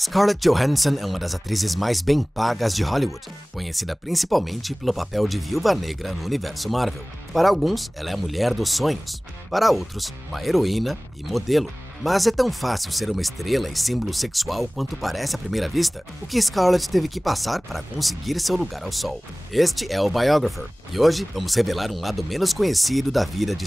Scarlett Johansson é uma das atrizes mais bem pagas de Hollywood, conhecida principalmente pelo papel de viúva negra no universo Marvel. Para alguns, ela é a mulher dos sonhos, para outros, uma heroína e modelo. Mas é tão fácil ser uma estrela e símbolo sexual quanto parece à primeira vista? O que Scarlett teve que passar para conseguir seu lugar ao sol? Este é o Biographer, e hoje vamos revelar um lado menos conhecido da vida de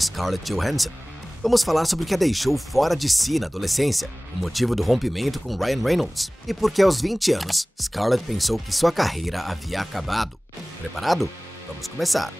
Scarlett Johansson. Vamos falar sobre o que a deixou fora de si na adolescência, o motivo do rompimento com Ryan Reynolds e por que aos 20 anos Scarlett pensou que sua carreira havia acabado. Preparado? Vamos começar!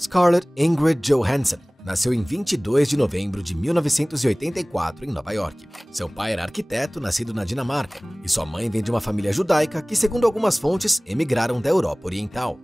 Scarlett Ingrid Johansson nasceu em 22 de novembro de 1984 em Nova York. Seu pai era arquiteto, nascido na Dinamarca, e sua mãe vem de uma família judaica que, segundo algumas fontes, emigraram da Europa Oriental.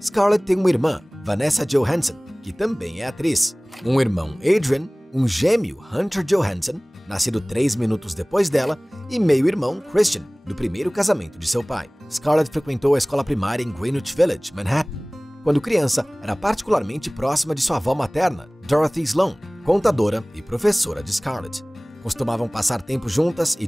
Scarlett tem uma irmã, Vanessa Johansson, que também é atriz, um irmão, Adrian, um gêmeo, Hunter Johansson, nascido três minutos depois dela, e meio-irmão, Christian, do primeiro casamento de seu pai. Scarlett frequentou a escola primária em Greenwich Village, Manhattan, quando criança, era particularmente próxima de sua avó materna, Dorothy Sloan, contadora e professora de Scarlett. Costumavam passar tempo juntas e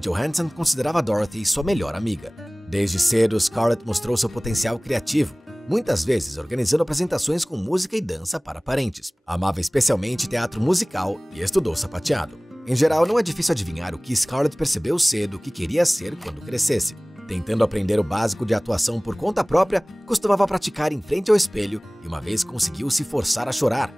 Johansson considerava Dorothy sua melhor amiga. Desde cedo, Scarlett mostrou seu potencial criativo, muitas vezes organizando apresentações com música e dança para parentes. Amava especialmente teatro musical e estudou sapateado. Em geral, não é difícil adivinhar o que Scarlett percebeu cedo que queria ser quando crescesse. Tentando aprender o básico de atuação por conta própria, costumava praticar em frente ao espelho e uma vez conseguiu se forçar a chorar,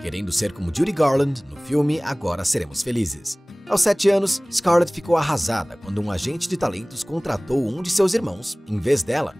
querendo ser como Judy Garland no filme Agora Seremos Felizes. Aos sete anos, Scarlett ficou arrasada quando um agente de talentos contratou um de seus irmãos em vez dela.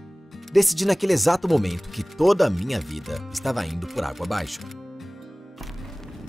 Decidi naquele exato momento que toda a minha vida estava indo por água abaixo.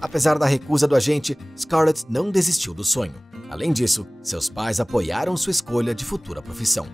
Apesar da recusa do agente, Scarlett não desistiu do sonho. Além disso, seus pais apoiaram sua escolha de futura profissão.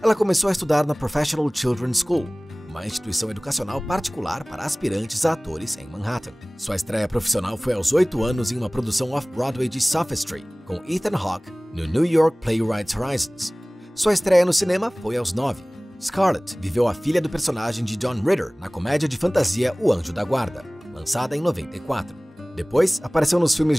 Ela começou a estudar na Professional Children's School, uma instituição educacional particular para aspirantes a atores em Manhattan. Sua estreia profissional foi aos 8 anos em uma produção off-Broadway de Sophistry, com Ethan Hawke, no New York Playwrights Horizons. Sua estreia no cinema foi aos 9. Scarlett viveu a filha do personagem de John Ritter na comédia de fantasia O Anjo da Guarda, lançada em 94. Depois, apareceu nos filmes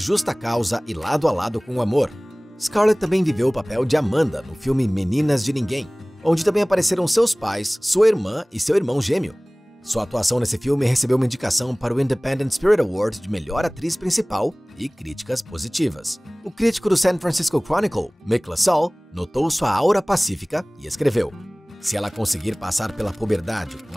Justa Causa e Lado a Lado com o Amor. Scarlett também viveu o papel de Amanda no filme Meninas de Ninguém, onde também apareceram seus pais, sua irmã e seu irmão gêmeo. Sua atuação nesse filme recebeu uma indicação para o Independent Spirit Award de melhor atriz principal e críticas positivas. O crítico do San Francisco Chronicle, Mick LaSalle, notou sua aura pacífica e escreveu: Se ela conseguir passar pela puberdade com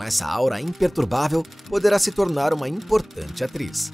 essa aura imperturbável, poderá se tornar uma importante atriz.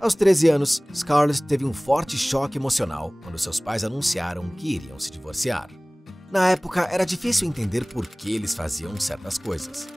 Aos 13 anos, Scarlett teve um forte choque emocional quando seus pais anunciaram que iriam se divorciar. Na época, era difícil entender por que eles faziam certas coisas.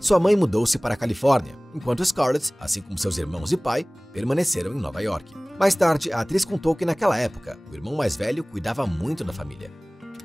Sua mãe mudou-se para a Califórnia, enquanto Scarlett, assim como seus irmãos e pai, permaneceram em Nova York. Mais tarde, a atriz contou que naquela época, o irmão mais velho cuidava muito da família.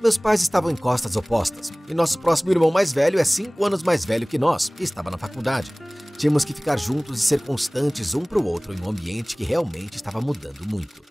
Meus pais estavam em costas opostas, e nosso próximo irmão mais velho é cinco anos mais velho que nós e estava na faculdade. Tínhamos que ficar juntos e ser constantes um para o outro em um ambiente que realmente estava mudando muito.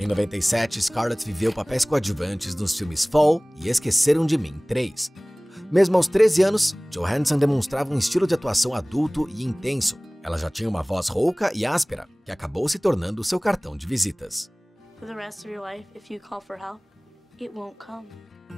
Em 97, Scarlett viveu papéis coadjuvantes nos filmes Fall e Esqueceram de Mim 3. Mesmo aos 13 anos, Johansson demonstrava um estilo de atuação adulto e intenso. Ela já tinha uma voz rouca e áspera, que acabou se tornando seu cartão de visitas.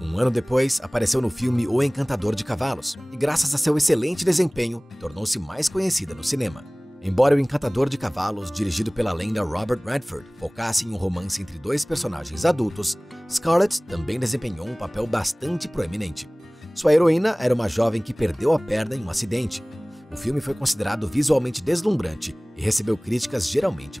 Um ano depois, apareceu no filme O Encantador de Cavalos, e graças a seu excelente desempenho, tornou-se mais conhecida no cinema. Embora o Encantador de Cavalos, dirigido pela lenda Robert Redford, focasse em um romance entre dois personagens adultos, Scarlett também desempenhou um papel bastante proeminente. Sua heroína era uma jovem que perdeu a perna em um acidente. O filme foi considerado visualmente deslumbrante e recebeu críticas geralmente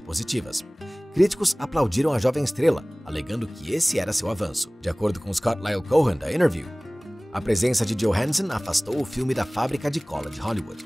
positivas. Críticos aplaudiram a jovem estrela, alegando que esse era seu avanço. De acordo com Scott Lyle Cohen da Interview, a presença de Johansson afastou o filme da fábrica de cola de Hollywood.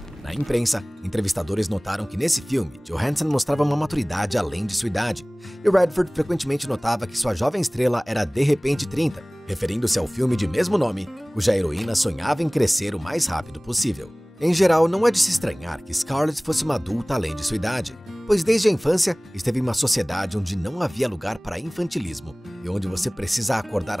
Na imprensa, entrevistadores notaram que nesse filme, Johansson mostrava uma maturidade além de sua idade, e Redford frequentemente notava que sua jovem estrela era de repente 30, referindo-se ao filme de mesmo nome, cuja heroína sonhava em crescer o mais rápido possível. Em geral, não é de se estranhar que Scarlett fosse uma adulta além de sua idade, pois desde a infância esteve em uma sociedade onde não havia lugar para infantilismo e onde você precisa acordar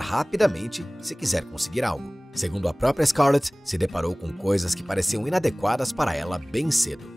rapidamente se quiser conseguir algo. Segundo a própria Scarlett, se deparou com coisas que pareciam inadequadas para ela bem cedo.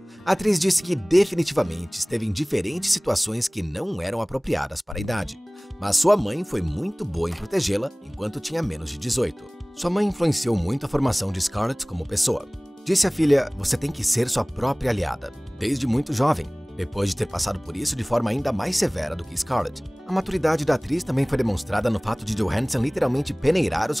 A atriz disse que definitivamente esteve em diferentes situações que não eram apropriadas para a idade, mas sua mãe foi muito boa em protegê-la enquanto tinha menos de 18. Sua mãe influenciou muito a formação de Scarlett como pessoa. Disse à filha: Você tem que ser sua própria aliada, desde muito jovem, depois de ter passado por isso de forma ainda mais severa do que Scarlett. A maturidade da atriz também foi demonstrada no fato de Johansson literalmente peneirar os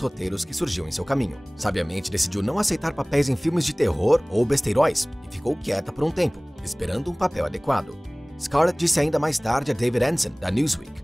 roteiros que surgiam em seu caminho. Sabiamente decidiu não aceitar papéis em filmes de terror ou besteiróis e ficou quieta por um tempo, esperando um papel adequado. Scarlett disse ainda mais tarde a David Anson, da Newsweek.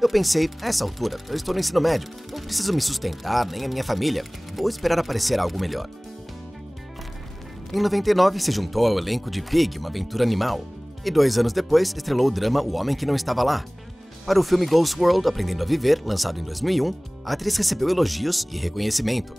Eu pensei, a essa altura, eu estou no ensino médio, não preciso me sustentar nem a minha família, vou esperar aparecer algo melhor. Em 99, se juntou ao elenco de Pig, uma aventura animal, e dois anos depois estrelou o drama O Homem que Não Estava Lá. Para o filme Ghost World Aprendendo a Viver, lançado em 2001, a atriz recebeu elogios e reconhecimento.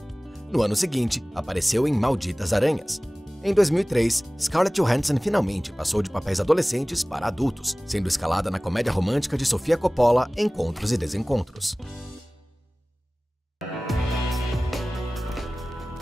No ano seguinte, apareceu em Malditas Aranhas. Em 2003, Scarlett Johansson finalmente passou de papéis adolescentes para adultos, sendo escalada na comédia romântica de Sofia Coppola, Encontros e Desencontros.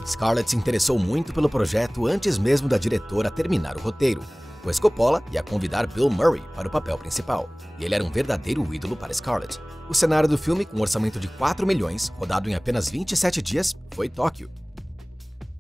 Scarlett se interessou muito pelo projeto antes mesmo da diretora terminar o roteiro, pois Coppola ia convidar Bill Murray para o papel principal, e ele era um verdadeiro ídolo para Scarlett. O cenário do filme, com um orçamento de 4 milhões, rodado em apenas 27 dias, foi Tóquio.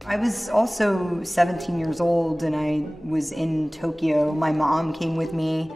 I was also 17 years old and I was in Tokyo. My mom came with me,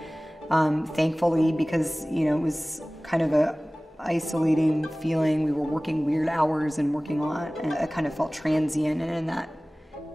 um, thankfully, because, you know, it was kind of a isolating feeling. We were working weird hours and working a lot, and I kind of felt transient in that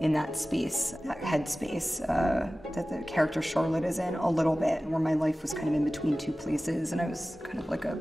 in that space, that headspace uh, that the character Charlotte is in a little bit, where my life was kind of in between two places and I was kind of like a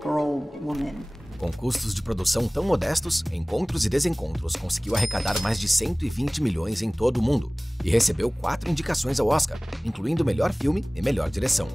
girl woman. Com custos de produção tão modestos, Encontros e Desencontros conseguiu arrecadar mais de 120 milhões em todo o mundo e recebeu quatro indicações ao Oscar, incluindo melhor filme e melhor direção.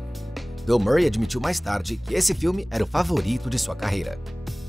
Bill Murray admitiu mais tarde que esse filme era o favorito de sua carreira.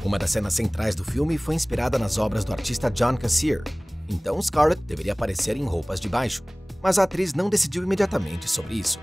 Uma das cenas centrais do filme foi inspirada nas obras do artista John Cassier, então Scarlett deveria aparecer em roupas de baixo, mas a atriz não decidiu imediatamente sobre isso.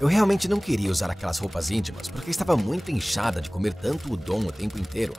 Eu realmente não queria usar aquelas roupas íntimas porque estava muito inchada de comer tanto udon o tempo inteiro.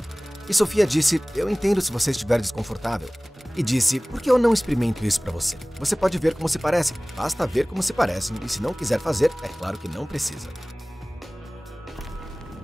E Sofia disse: Eu entendo se você estiver desconfortável. E disse: Por que eu não experimento isso para você? Você pode ver como se parecem, basta ver como se parecem, e se não quiser fazer, é claro que não precisa.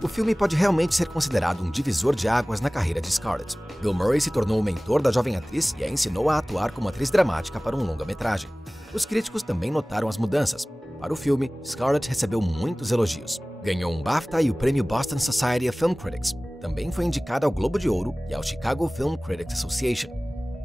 O filme pode realmente ser considerado um divisor de águas na carreira de Scarlett. Bill Murray se tornou o mentor da jovem atriz e a ensinou a atuar como atriz dramática para um longa-metragem. Os críticos também notaram as mudanças. Para o filme, Scarlett recebeu muitos elogios. Ganhou um BAFTA e o prêmio Boston Society of Film Critics. Também foi indicada ao Globo de Ouro e ao Chicago Film Critics Association.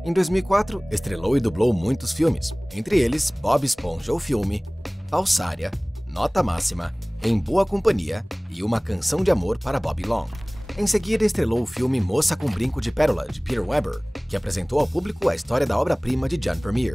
Em 2004, estrelou e dublou muitos filmes, entre eles Bob Esponja o filme, Falsária, Nota Máxima, Em Boa Companhia e Uma Canção de Amor para Bobby Long. Em seguida, estrelou o filme Moça com Brinco de Pérola, de Peter Weber, que apresentou ao público a história da obra-prima de John Vermeer.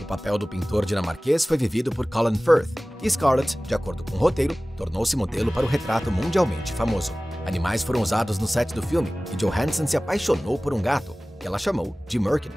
O papel do pintor dinamarquês foi vivido por Colin Firth, e Scarlett, de acordo com o roteiro, tornou-se modelo para o retrato mundialmente famoso. Animais foram usados no set do filme, e Johansson se apaixonou por um gato, que ela chamou de Merkin.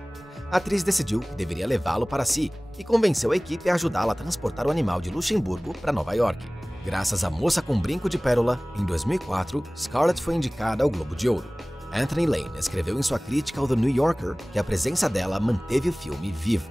A atriz decidiu que deveria levá-lo para si e convenceu a equipe a ajudá-la a transportar o animal de Luxemburgo para Nova York. Graças à Moça com Brinco de Pérola, em 2004, Scarlett foi indicada ao Globo de Ouro. Anthony Lane escreveu em sua crítica ao The New Yorker que a presença dela manteve o filme vivo.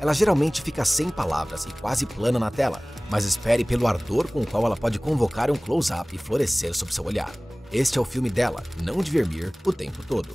Ela geralmente fica sem palavras e quase plana na tela, mas espere pelo ardor com o qual ela pode convocar um close-up e florescer sob seu olhar. Este é o filme dela, não de Vermeer, o tempo todo.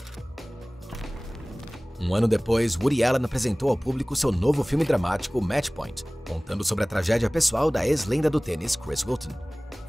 Um ano depois, Woody Allen apresentou ao público seu novo filme dramático Matchpoint, contando sobre a tragédia pessoal da ex-lenda do tênis Chris Wilton.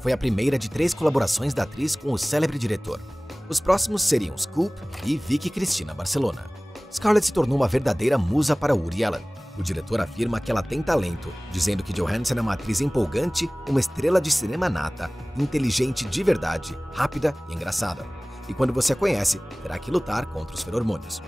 Foi a primeira de três colaborações da atriz com o célebre diretor. Os próximos seriam Scoop e Vicky Cristina Barcelona. Scarlett se tornou uma verdadeira musa para Woody Allen. O diretor afirma que ela tem talento, dizendo que Johansson é uma atriz empolgante, uma estrela de cinema nata, inteligente de verdade, rápida e engraçada. E quando você a conhece, terá que lutar contra os feromônios.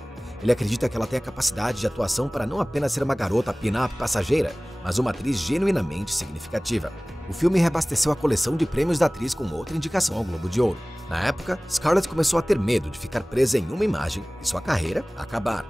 Ele acredita que ela tem a capacidade de atuação para não apenas ser uma garota pin-up passageira, mas uma atriz genuinamente significativa. O filme reabasteceu a coleção de prêmios da atriz com outra indicação ao Globo de Ouro. Na época, Scarlett começou a ter medo de ficar presa em uma imagem e sua carreira acabar.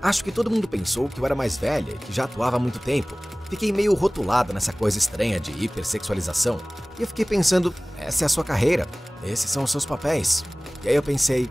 Acho que todo mundo pensou que eu era mais velha e que já atuava há muito tempo. Fiquei meio rotulada nessa coisa estranha de hipersexualização. E eu fiquei pensando, essa é a sua carreira, esses são os seus papéis. E aí eu pensei,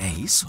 é isso?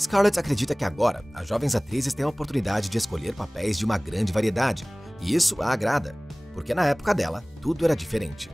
Scarlett acredita que agora as jovens atrizes têm a oportunidade de escolher papéis de uma grande variedade, e isso a agrada, porque na época dela tudo era diferente.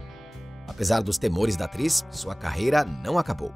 Apesar dos temores da atriz, sua carreira não acabou.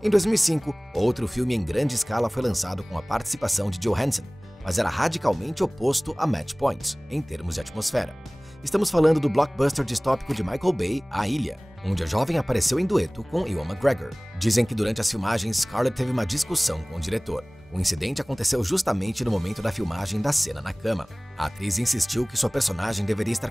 Em 2005, outro filme em grande escala foi lançado com a participação de Johansson, mas era radicalmente oposto a Match Point, em termos de atmosfera. Estamos falando do blockbuster distópico de Michael Bay, A Ilha, onde a jovem apareceu em dueto com Ewan McGregor. Dizem que durante as filmagens, Scarlett teve uma discussão com o diretor. O incidente aconteceu justamente no momento da filmagem da cena na cama. A atriz insistiu que sua personagem deveria estar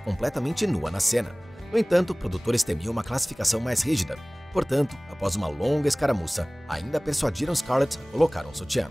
completamente nua na cena. No entanto, produtores temiam uma classificação mais rígida. Portanto, após uma longa escaramuça, ainda persuadiram Scarlett a colocar um sutiã.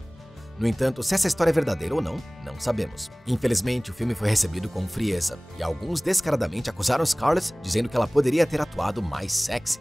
No entanto, se essa história é verdadeira ou não, não sabemos. Infelizmente, o filme foi recebido com frieza, e alguns descaradamente acusaram Scarlett, dizendo que ela poderia ter atuado mais sexy.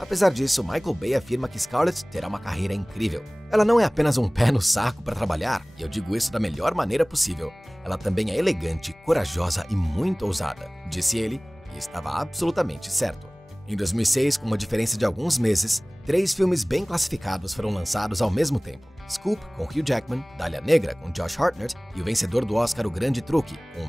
Apesar disso, Michael Bay afirma que Scarlett terá uma carreira incrível. Ela não é apenas um pé no saco para trabalhar, e eu digo isso da melhor maneira possível. Ela também é elegante, corajosa e muito ousada, disse ele, e estava absolutamente certo. Em 2006, com uma diferença de alguns meses, três filmes bem classificados foram lançados ao mesmo tempo. Scoop, com Hugh Jackman, Dália Negra, com Josh Hartnett, e o vencedor do Oscar O Grande Truque, com o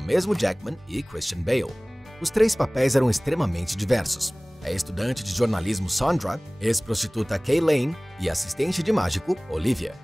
mesmo Jackman e Christian Bale. Os três papéis eram extremamente diversos. A estudante de jornalismo Sandra, ex-prostituta Kay Lane e assistente de mágico Olivia.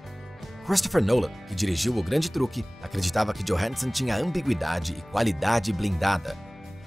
Christopher Nolan, que dirigiu O Grande Truque, acreditava que Johansson tinha ambiguidade e qualidade blindada.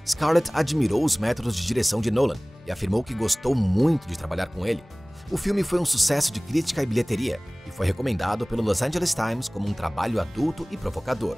Scarlett admirou os métodos de direção de Nolan e afirmou que gostou muito de trabalhar com ele, o filme foi um sucesso de crítica e bilheteria e foi recomendado pelo Los Angeles Times como um trabalho adulto e provocador.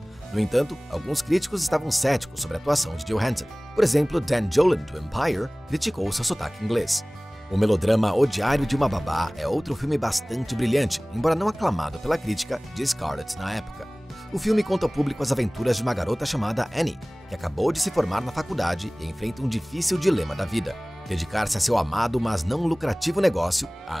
No entanto, alguns críticos estavam céticos sobre a atuação de Johansson. Por exemplo, Dan Jolan, do Empire, criticou seu sotaque inglês. O melodrama O Diário de uma Babá é outro filme bastante brilhante, embora não aclamado pela crítica de Scarlett na época. O filme conta ao público as aventuras de uma garota chamada Annie, que acabou de se formar na faculdade e enfrenta um difícil dilema da vida dedicar-se a seu amado, mas não lucrativo negócio, a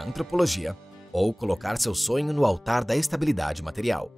antropologia, ou colocar seu sonho no altar da estabilidade material.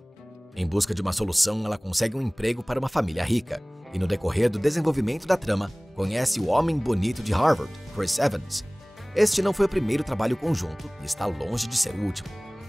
Em busca de uma solução, ela consegue um emprego para uma família rica, e no decorrer do desenvolvimento da trama, conhece o homem bonito de Harvard, Chris Evans. Este não foi o primeiro trabalho conjunto e está longe de ser o último.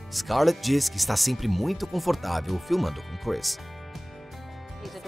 Scarlett diz que está sempre muito confortável filmando com Chris.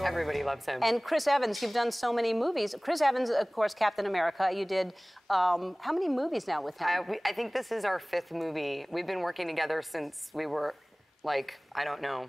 Everybody loves him. And Chris Evans, you've done so many movies. Chris Evans, of course, Captain America. You did um, how many movies now with him? I, we, I think this is our fifth movie. We've been working together since we were, like, I don't know,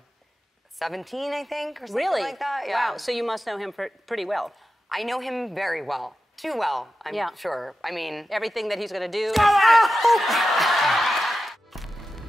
17, I think, or something really? like that. Yeah. Wow. So you must know him pretty well. I know him very well. Too well, I'm yeah. sure. I mean, everything that he's going to do.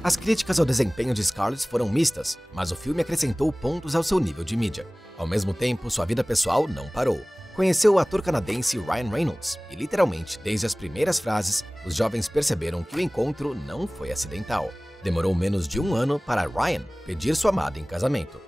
As críticas ao desempenho de Scarlett foram mistas, mas o filme acrescentou pontos ao seu nível de mídia. Ao mesmo tempo, sua vida pessoal não parou. Conheceu o ator canadense Ryan Reynolds e, literalmente, desde as primeiras frases, os jovens perceberam que o encontro não foi acidental. Demorou menos de um ano para Ryan pedir sua amada em casamento.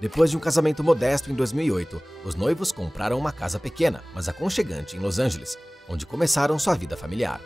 Depois de um casamento modesto em 2008, os noivos compraram uma casa pequena, mas aconchegante em Los Angeles, onde começaram sua vida familiar.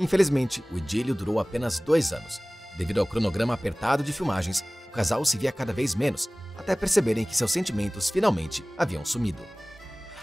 Infelizmente, o idílio durou apenas dois anos, Devido ao cronograma apertado de filmagens, o casal se via cada vez menos, até perceberem que seus sentimentos finalmente haviam sumido.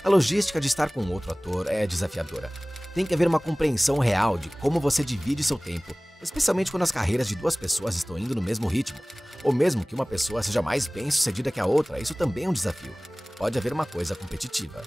A logística de estar com outro ator é desafiadora. Tem que haver uma compreensão real de como você divide seu tempo, especialmente quando as carreiras de duas pessoas estão indo no mesmo ritmo, ou mesmo que uma pessoa seja mais bem sucedida que a outra, isso também é um desafio. Pode haver uma coisa competitiva.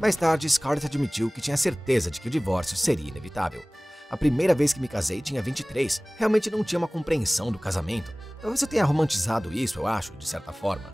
Mais tarde, Scarlett admitiu que tinha certeza de que o divórcio seria inevitável. A primeira vez que me casei tinha 23. Realmente não tinha uma compreensão do casamento. Talvez eu tenha romantizado isso, eu acho, de certa forma.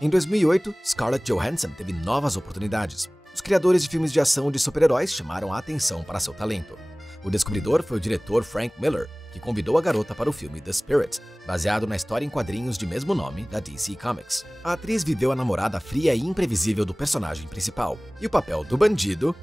Em 2008, Scarlett Johansson teve novas oportunidades. Os criadores de filmes de ação de super-heróis chamaram a atenção para seu talento. O descobridor foi o diretor Frank Miller, que convidou a garota para o filme The Spirit, baseado na história em quadrinhos de mesmo nome da DC Comics. A atriz viveu a namorada fria e imprevisível do personagem principal, e o papel do bandido.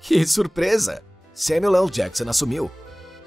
Que surpresa! Samuel L. Jackson assumiu.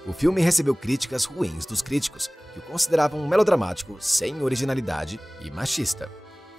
O filme recebeu críticas ruins dos críticos, que o consideravam melodramático, sem originalidade e machista.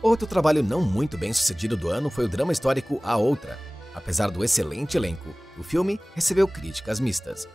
Outro trabalho não muito bem sucedido do ano foi o drama histórico A Outra. Apesar do excelente elenco, o filme recebeu críticas mistas.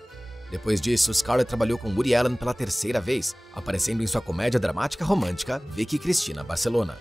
Depois disso, Scarlett trabalhou com Woody Allen pela terceira vez, aparecendo em sua comédia dramática romântica Vicky Cristina Barcelona.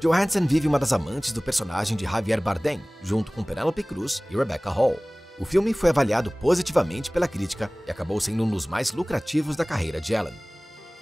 Johansson vive uma das amantes do personagem de Javier Bardem, junto com Penelope Cruz e Rebecca Hall. O filme foi avaliado positivamente pela crítica e acabou sendo um dos mais lucrativos da carreira de Ellen.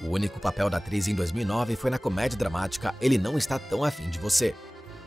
O único papel da atriz em 2009 foi na comédia dramática Ele Não Está Tão Afim de Você.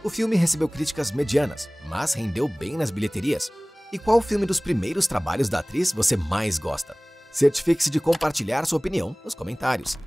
O filme recebeu críticas medianas, mas rendeu bem nas bilheterias. E qual filme dos primeiros trabalhos da atriz você mais gosta? Certifique-se de compartilhar sua opinião nos comentários.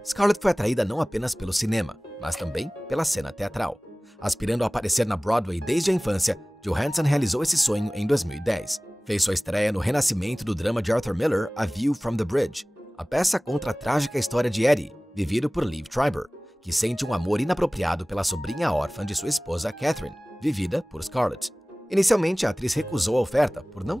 Scarlett foi atraída não apenas pelo cinema, mas também pela cena teatral. Aspirando a aparecer na Broadway desde a infância, Johansson realizou esse sonho em 2010. Fez sua estreia no renascimento do drama de Arthur Miller, A View from the Bridge, a peça contra a trágica história de Eddie, vivido por Liv Schreiber, que sente um amor inapropriado pela sobrinha órfã de sua esposa Catherine, vivida por Scarlett. Inicialmente, a atriz recusou a oferta por não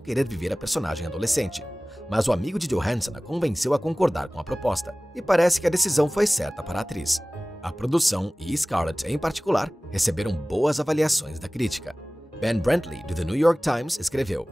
querer viver a personagem adolescente, mas o amigo de Johansson a convenceu a concordar com a proposta, e parece que a decisão foi certa para a atriz. A produção e Scarlett, em particular, receberam boas avaliações da crítica. Ben Brantley, do The New York Times, escreveu: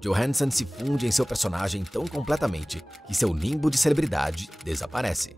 Johansson se funde em seu personagem tão completamente que seu limbo de celebridade desaparece.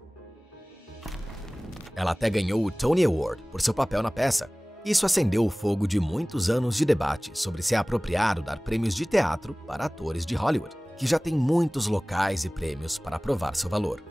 Ela até ganhou o Tony Award por seu papel na peça. Isso acendeu o fogo de muitos anos de debate sobre se é apropriado dar prêmios de teatro para atores de Hollywood, que já tem muitos locais e prêmios para provar seu valor.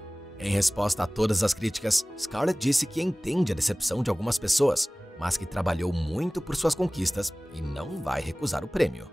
Em resposta a todas as críticas, Scarlett disse que entende a decepção de algumas pessoas, mas que trabalhou muito por suas conquistas e não vai recusar o prêmio.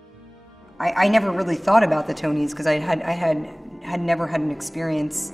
I, I never really thought about the Tonys because I had I had had never had an experience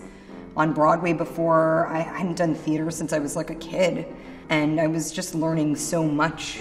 on Broadway before. I hadn't done theater since I was like a kid, and I was just learning so much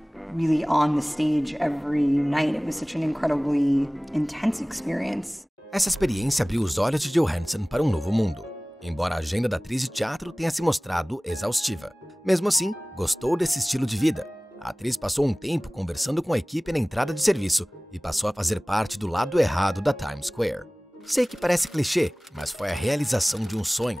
really on the stage every night. It was such an incredibly intense experience. Essa experiência abriu os olhos de Johansson para um novo mundo embora a agenda da atriz de teatro tenha se mostrado exaustiva. Mesmo assim, gostou desse estilo de vida. A atriz passou um tempo conversando com a equipe na entrada de serviço e passou a fazer parte do lado errado da Times Square. Sei que parece clichê, mas foi a realização de um sonho.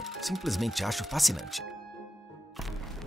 Simplesmente acho fascinante.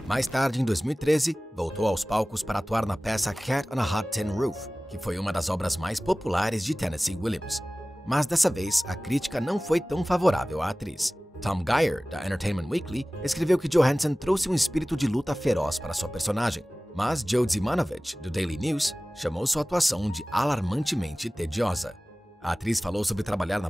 Mais tarde, em 2013, voltou aos palcos para atuar na peça Cat on a Hot Tin Roof, que foi uma das obras mais populares de Tennessee Williams. Mas dessa vez, a crítica não foi tão favorável à atriz. Tom Geyer, da Entertainment Weekly, escreveu que Johansson trouxe um espírito de luta feroz para sua personagem, mas Joe Zimanovich, do Daily News, chamou sua atuação de alarmantemente tediosa. A atriz falou sobre trabalhar na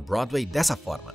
Broadway dessa forma.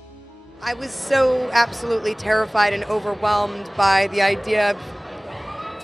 I was so absolutely terrified and overwhelmed by the idea of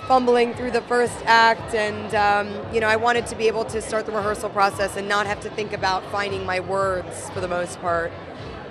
fumbling through the first act and um, you know I wanted to be able to start the rehearsal process and not have to think about finding my words for the most part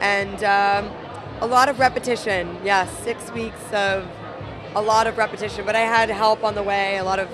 and um, a lot of repetition, yes, six weeks of a lot of repetition. But I had help on the way, a lot of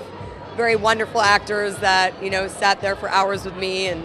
very wonderful actors that, you know, sat there for hours with me and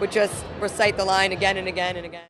would just recite the line again and again and again.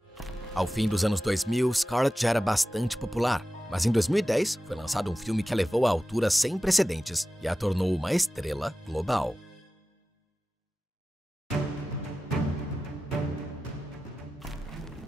Ao fim dos anos 2000, Scarlett já era bastante popular, mas em 2010 foi lançado um filme que a levou a alturas sem precedentes e a tornou uma estrela global.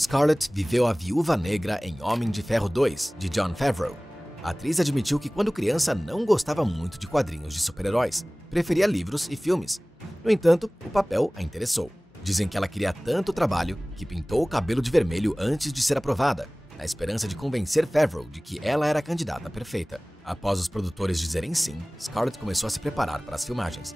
Scarlett viveu a viúva negra em Homem de Ferro 2, de John Favreau. A atriz admitiu que quando criança não gostava muito de quadrinhos de super-heróis, preferia livros e filmes. No entanto, o papel a interessou. Dizem que ela queria tanto trabalho que pintou o cabelo de vermelho antes de ser aprovada, na esperança de convencer Favreau de que ela era a candidata perfeita. Após os produtores dizerem sim, Scarlett começou a se preparar para as filmagens.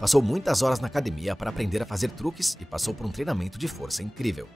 Passou muitas horas na academia para aprender a fazer truques e passou por um treinamento de força incrível.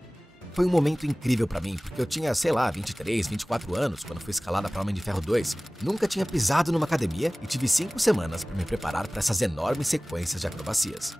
Foi um momento incrível para mim, porque eu tinha, sei lá, 23, 24 anos quando fui escalada para Homem de Ferro 2. Nunca tinha pisado numa academia e tive cinco semanas para me preparar para essas enormes sequências de acrobacias.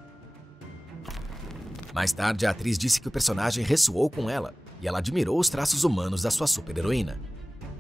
Mais tarde, a atriz disse que o personagem ressoou com ela e ela admirou os traços humanos da sua super-heroína.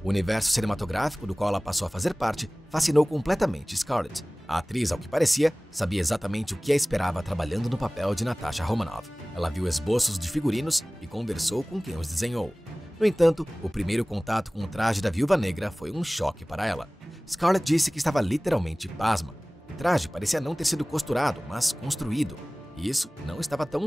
O universo cinematográfico do qual ela passou a fazer parte fascinou completamente Scarlett. A atriz, ao que parecia, sabia exatamente o que a esperava trabalhando no papel de Natasha Romanoff. Ela viu esboços de figurinos e conversou com quem os desenhou. No entanto, o primeiro contato com o traje da viúva negra foi um choque para ela. Scarlett disse que estava literalmente pasma. O traje parecia não ter sido costurado, mas construído. E isso não estava tão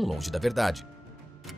longe da verdade.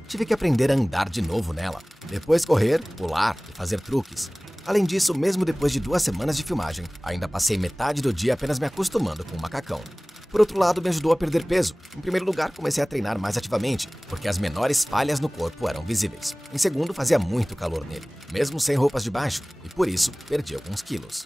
Tive que aprender a andar de novo nela, depois correr, pular e fazer truques. Além disso, mesmo depois de duas semanas de filmagem, ainda passei metade do dia apenas me acostumando com o macacão. Por outro lado, me ajudou a perder peso. Em primeiro lugar, comecei a treinar mais ativamente, porque as menores falhas no corpo eram visíveis. Em segundo, fazia muito calor nele, mesmo sem roupas de baixo, e por isso perdi alguns quilos.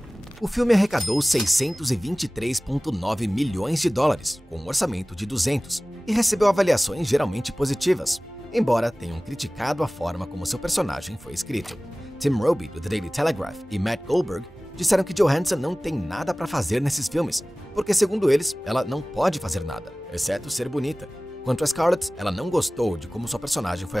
O filme arrecadou 623,9 milhões de dólares, com um orçamento de 200, e recebeu avaliações geralmente positivas. Embora tenham criticado a forma como seu personagem foi escrito. Tim Roby, do The Daily Telegraph, e Matt Goldberg disseram que Johansson não tem nada para fazer nesses filmes, porque, segundo eles, ela não pode fazer nada, exceto ser bonita. Quanto a Scarlett, ela não gostou de como sua personagem foi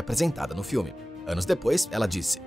apresentada no filme. Anos depois, ela disse: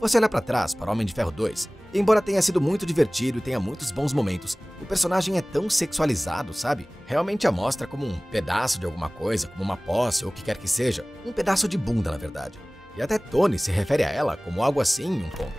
Você olha para trás para Homem de Ferro 2, e embora tenha sido muito divertido e tenha muitos bons momentos, o personagem é tão sexualizado, sabe? Realmente a mostra como um pedaço de alguma coisa, como uma posse ou o que quer que seja. Um pedaço de bunda, na verdade. E até Tony se refere a ela como algo assim em um ponto.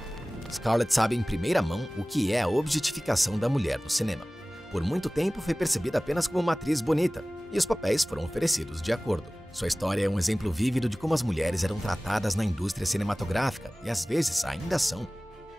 Scarlett sabe em primeira mão o que é a objetificação da mulher no cinema. Por muito tempo foi percebida apenas como uma atriz bonita, e os papéis foram oferecidos de acordo. Sua história é um exemplo vívido de como as mulheres eram tratadas na indústria cinematográfica, e às vezes ainda são.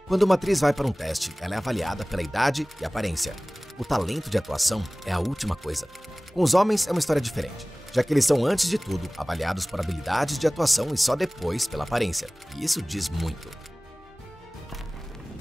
Quando uma atriz vai para um teste, ela é avaliada pela idade e aparência. O talento de atuação é a última coisa. Com os homens é uma história diferente, já que eles são, antes de tudo, avaliados por habilidades de atuação e só depois pela aparência, e isso diz muito.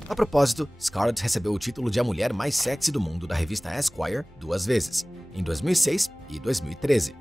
A propósito, Scarlett recebeu o título de a mulher mais sexy do mundo da revista Esquire duas vezes, em 2006 e 2013.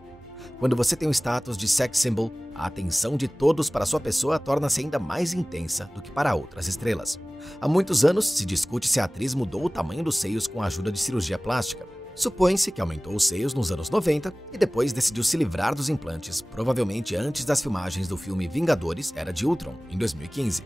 Quando você tem o status de sex symbol, a atenção de todos para sua pessoa torna-se ainda mais intensa do que para outras estrelas. Há muitos anos se discute se a atriz mudou o tamanho dos seios com a ajuda de cirurgia plástica. Supõe-se que aumentou os seios nos anos 90 e depois decidiu se livrar dos implantes, provavelmente antes das filmagens do filme Vingadores Era de Ultron, em 2015.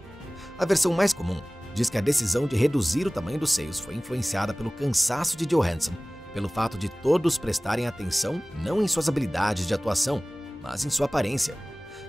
A versão mais comum diz que a decisão de reduzir o tamanho dos seios foi influenciada pelo cansaço de Johansson, pelo fato de todos prestarem atenção não em suas habilidades de atuação, mas em sua aparência.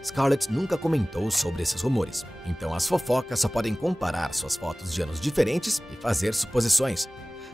Scarlett nunca comentou sobre esses rumores, então as fofocas só podem comparar suas fotos de anos diferentes e fazer suposições.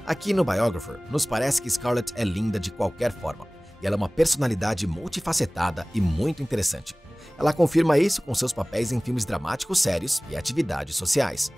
Aqui no Biographer, nos parece que Scarlett é linda de qualquer forma, e ela é uma personalidade multifacetada e muito interessante. Ela confirma isso com seus papéis em filmes dramáticos sérios e atividades sociais.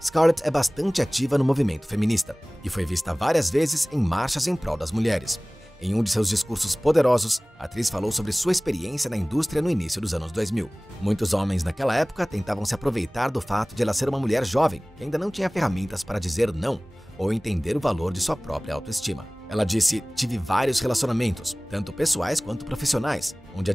Scarlett é bastante ativa no movimento feminista e foi vista várias vezes em marchas em prol das mulheres. Em um de seus discursos poderosos, a atriz falou sobre sua experiência na indústria no início dos anos 2000. Muitos homens naquela época tentavam se aproveitar do fato de ela ser uma mulher jovem que ainda não tinha ferramentas para dizer não ou entender o valor de sua própria autoestima. Ela disse: Tive vários relacionamentos, tanto pessoais quanto profissionais, onde a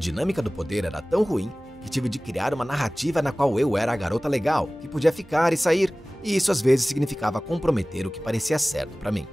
dinâmica do poder era tão ruim que tive de criar uma narrativa na qual eu era a garota legal, que podia ficar e sair, e isso às vezes significava comprometer o que parecia certo para mim.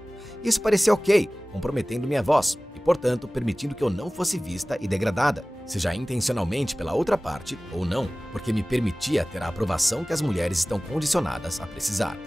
Isso parecia ok, comprometendo minha voz e, portanto, permitindo que eu não fosse vista e degradada, seja intencionalmente pela outra parte ou não, porque me permitia ter a aprovação que as mulheres estão condicionadas a precisar.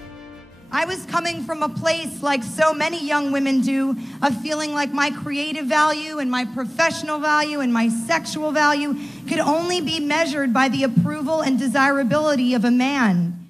I was coming from a place like so many young women do of feeling like my creative value and my professional value and my sexual value could only be measured by the approval and desirability of a man.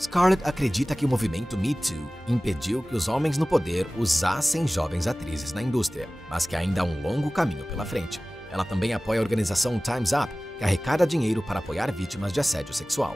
Scarlett acredita que o movimento Me Too impediu que os homens no poder usassem jovens atrizes na indústria, mas que ainda há um longo caminho pela frente. Ela também apoia a organização Time's Up, que arrecada dinheiro para apoiar vítimas de assédio sexual.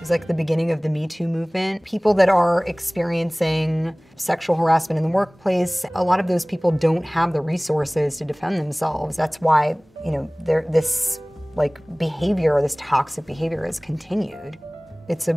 It's like the beginning of the Me Too movement. People that are experiencing sexual harassment in the workplace, a lot of those people don't have the resources to defend themselves. That's why, you know, this like behavior, this toxic behavior is continued. It's a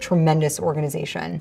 tremendous organization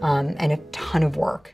um, and a ton of work.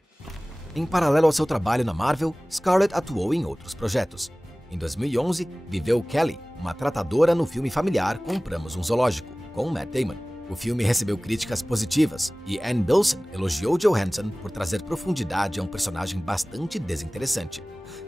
Em paralelo ao seu trabalho na Marvel, Scarlett atuou em outros projetos. Em 2011, viveu Kelly, uma tratadora no filme familiar Compramos um Zoológico, com Matt Damon. O filme recebeu críticas positivas e Anne Bilson elogiou Johansson por trazer profundidade a um personagem bastante desinteressante.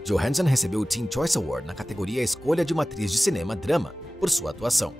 Johansson recebeu o Teen Choice Award na categoria Escolha de uma Atriz de Cinema Drama por sua atuação.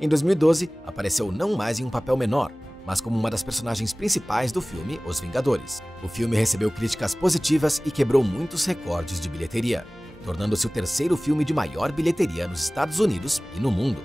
Em 2012, apareceu não mais em um papel menor, mas como uma das personagens principais do filme Os Vingadores. O filme recebeu críticas positivas e quebrou muitos recordes de bilheteria, tornando-se o terceiro filme de maior bilheteria nos Estados Unidos e no mundo.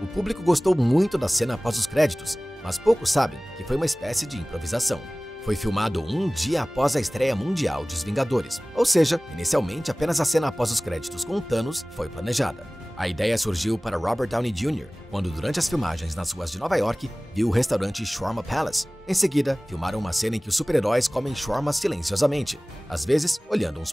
O público gostou muito da cena após os créditos, mas poucos sabem que foi uma espécie de improvisação. Foi filmado um dia após a estreia mundial de Os Vingadores, ou seja, inicialmente apenas a cena após os créditos com Thanos foi planejada. A ideia surgiu para Robert Downey Jr., quando durante as filmagens nas ruas de Nova York, viu o restaurante Shawarma Palace. Em seguida, filmaram uma cena em que os super-heróis comem shawarma silenciosamente, às vezes olhando uns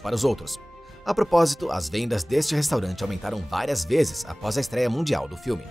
para os outros. A propósito, as vendas deste restaurante aumentaram várias vezes após a estreia mundial do filme.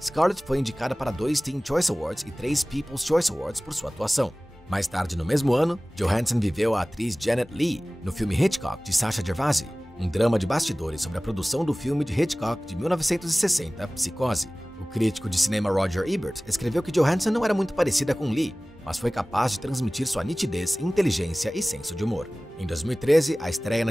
Scarlett foi indicada para dois Teen Choice Awards e três People's Choice Awards por sua atuação. Mais tarde no mesmo ano, Johansson viveu a atriz Janet Leigh no filme Hitchcock de Sasha Gervasi, um drama de bastidores sobre a produção do filme de Hitchcock de 1960, Psicose. O crítico de cinema Roger Ebert escreveu que Johansson não era muito parecida com Lee, mas foi capaz de transmitir sua nitidez, inteligência e senso de humor. Em 2013, a estreia na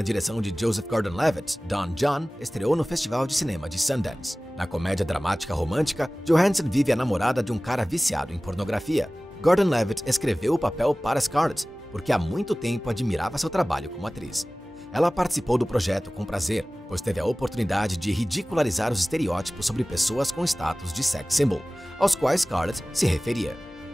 direção de Joseph Gordon-Levitt, Don John, estreou no Festival de Cinema de Sundance. Na comédia dramática romântica, Johansson vive a namorada de um cara viciado em pornografia. Gordon-Levitt escreveu o papel para Scarlett porque há muito tempo admirava seu trabalho como atriz. Ela participou do projeto com prazer, pois teve a oportunidade de ridicularizar os estereótipos sobre pessoas com status de sex symbol, aos quais Scarlett se referia.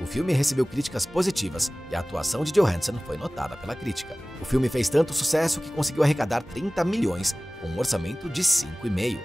O filme recebeu críticas positivas e a atuação de Johansson foi notada pela crítica. O filme fez tanto sucesso que conseguiu arrecadar 30 milhões com um orçamento de 5,5.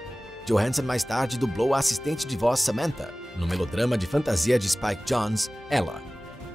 Johansson mais tarde dublou a assistente de voz Samantha no melodrama de fantasia de Spike Jonze, Ella.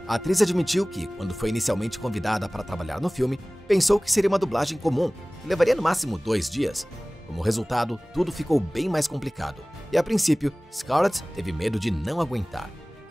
A atriz admitiu que, quando foi inicialmente convidada para trabalhar no filme, pensou que seria uma dublagem comum, que levaria no máximo dois dias. Como resultado, tudo ficou bem mais complicado, e a princípio, Scarlett teve medo de não aguentar.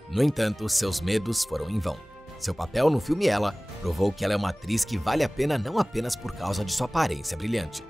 No entanto, seus medos foram em vão. Seu papel no filme Ela provou que ela é uma atriz que vale a pena não apenas por causa de sua aparência brilhante.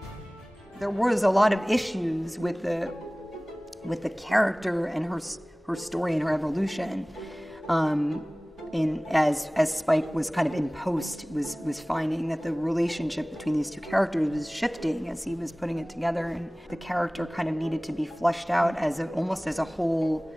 There was a lot of issues with the with the character and her her story and her evolution. Um, in as as Spike was kind of in post was was finding that the relationship between these two characters was shifting as he was putting it together, and the character kind of needed to be fleshed out as a, almost as a whole,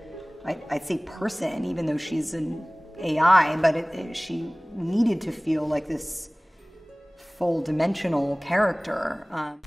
I, would say person, even though she's an AI, but it, it, she needed to feel like this full dimensional character. Um.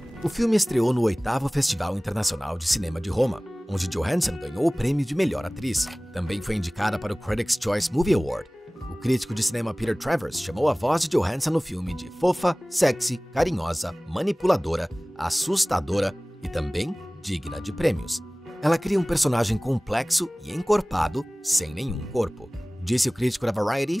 O filme estreou no oitavo Festival Internacional de Cinema de Roma, onde Johansson ganhou o prêmio de melhor atriz. Também foi indicada para o Critics' Choice Movie Award. O crítico de cinema Peter Travers chamou a voz de Johansson no filme de fofa, sexy, carinhosa, manipuladora, assustadora e também digna de prêmios. Ela cria um personagem complexo e encorpado, sem nenhum corpo, disse o crítico da Variety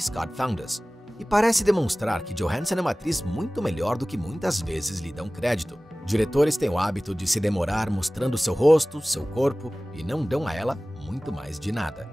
Scott Foundas e parece demonstrar que Johansson é uma atriz muito melhor do que muitas vezes lhe dão crédito. Diretores têm o hábito de se demorar mostrando seu rosto, seu corpo e não dão a ela muito mais de nada.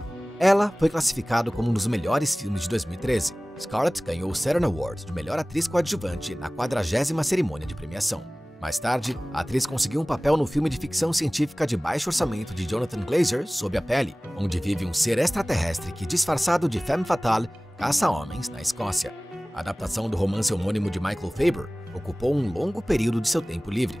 Ela foi classificado como um dos melhores filmes de 2013. Scarlett ganhou o Saturn Award de melhor atriz coadjuvante na 40 cerimônia de premiação. Mais tarde, a atriz conseguiu um papel no filme de ficção científica de baixo orçamento de Jonathan Glazer, Sob a Pele, onde vive um ser extraterrestre que, disfarçado de femme fatale, caça homens na Escócia. A adaptação do romance homônimo de Michael Faber ocupou um longo período de seu tempo livre.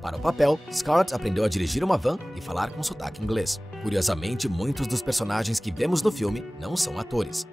Para o papel, Scarlett aprendeu a dirigir uma van e falar com sotaque inglês. Curiosamente, muitos dos personagens que vemos no filme não são atores.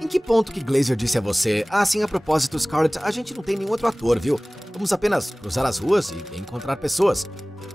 Em que ponto que Glazer disse a você, ah, sim, a propósito, Scarlett, a gente não tem nenhum outro ator, viu? Vamos apenas cruzar as ruas e encontrar pessoas.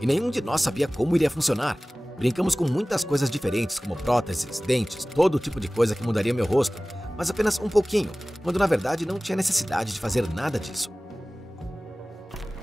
E nenhum de nós sabia como iria funcionar. Brincamos com muitas coisas diferentes, como próteses, dentes, todo tipo de coisa que mudaria meu rosto, mas apenas um pouquinho, quando na verdade não tinha necessidade de fazer nada disso.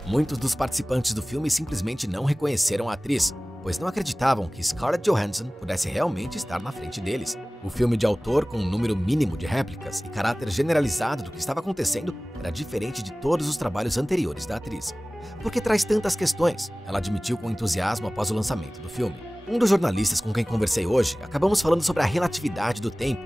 Muitos dos participantes do filme simplesmente não reconheceram a atriz, pois não acreditavam que Scarlett Johansson pudesse realmente estar na frente deles. O filme de autor, com um número mínimo de réplicas e caráter generalizado do que estava acontecendo, era diferente de todos os trabalhos anteriores da atriz. Por que traz tantas questões? Ela admitiu com entusiasmo após o lançamento do filme. Um dos jornalistas com quem conversei hoje, acabamos falando sobre a relatividade do tempo,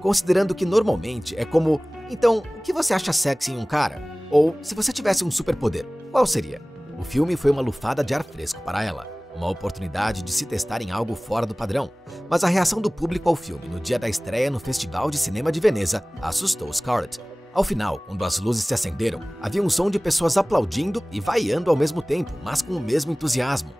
considerando que normalmente é como: então, o que você acha sexy em um cara? Ou, se você tivesse um superpoder, qual seria? O filme foi uma lufada de ar fresco para ela uma oportunidade de se testar em algo fora do padrão. Mas a reação do público ao filme no dia da estreia no Festival de Cinema de Veneza assustou Scarlett. Ao final, quando as luzes se acenderam, havia um som de pessoas aplaudindo e vaiando ao mesmo tempo, mas com o mesmo entusiasmo,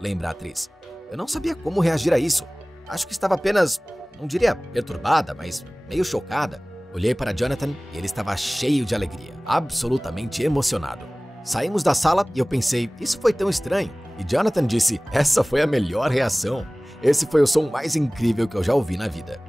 lembra a atriz. Eu não sabia como reagir a isso. Acho que estava apenas, não diria perturbada, mas meio chocada. Olhei para Jonathan e ele estava cheio de alegria, absolutamente emocionado. Saímos da sala e eu pensei, isso foi tão estranho. E Jonathan disse: Essa foi a melhor reação. Esse foi o som mais incrível que eu já ouvi na vida.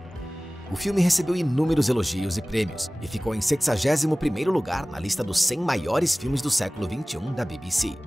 O filme recebeu inúmeros elogios e prêmios e ficou em 61º lugar na lista dos 100 maiores filmes do século XXI da BBC.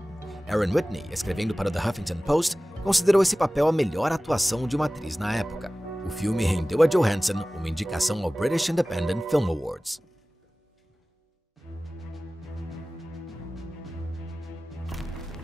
Aaron Whitney, escrevendo para The Huffington Post, considerou esse papel a melhor atuação de uma atriz na época. O filme rendeu a Johansson uma indicação ao British Independent Film Awards.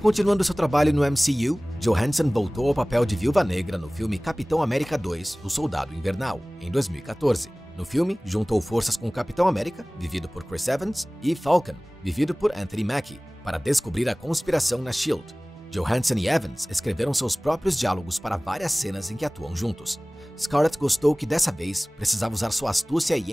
Continuando seu trabalho no MCU, Johansson voltou ao papel de Viúva Negra no filme Capitão América 2, O Soldado Invernal, em 2014. No filme, juntou forças com Capitão América, vivido por Chris Evans, e Falcon, vivido por Anthony Mackie, para descobrir a conspiração na SHIELD. Johansson e Evans escreveram seus próprios diálogos para várias cenas em que atuam juntos. Scarlett gostou que dessa vez precisava usar sua astúcia e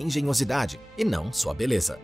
engenhosidade, e não sua beleza.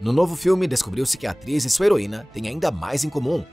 No novo filme, descobriu-se que a atriz e sua heroína têm ainda mais em comum.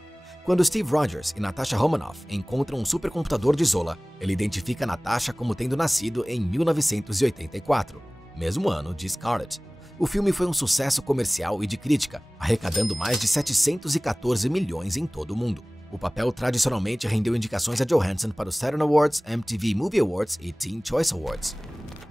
Quando Steve Rogers e Natasha Romanoff encontram um supercomputador de Zola, ele identifica Natasha como tendo nascido em 1984, mesmo ano de Scarlett. O filme foi um sucesso comercial e de crítica, arrecadando mais de 714 milhões em todo o mundo. O papel tradicionalmente rendeu indicações a Johansson para os Saturn Awards, MTV Movie Awards e Teen Choice Awards.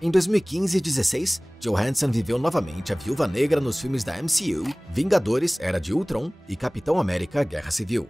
Em 2015 e 16, Johansson viveu novamente a Viúva Negra nos filmes da MCU, Vingadores Era de Ultron e Capitão América Guerra Civil.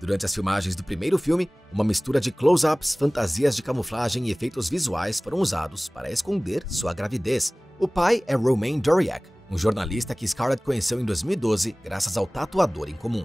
Durante as filmagens do primeiro filme, uma mistura de close-ups, fantasias de camuflagem e efeitos visuais foram usados para esconder sua gravidez. O pai é Romain Doriak, um jornalista que Scarlett conheceu em 2012 graças ao tatuador em comum.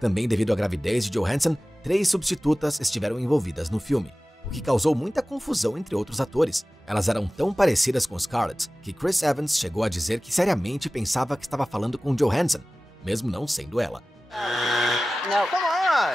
Também devido à gravidez de Johansson, três substitutas estiveram envolvidas no filme, o que causou muita confusão entre outros atores. Elas eram tão parecidas com Scarlett que Chris Evans chegou a dizer que seriamente pensava que estava falando com Johansson, mesmo não sendo ela. No. Come on.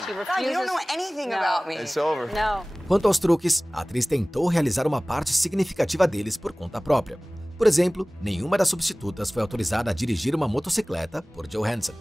She God, you don't know anything no. about me. It's over. No. Quanto aos truques, a atriz tentou realizar uma parte significativa deles por conta própria. Por exemplo, nenhuma das substitutas foi autorizada a dirigir uma motocicleta por Johansson.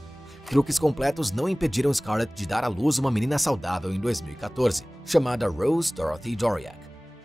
Truques completos não impediram Scarlett de dar à luz uma menina saudável em 2014, chamada Rose Dorothy Doriak.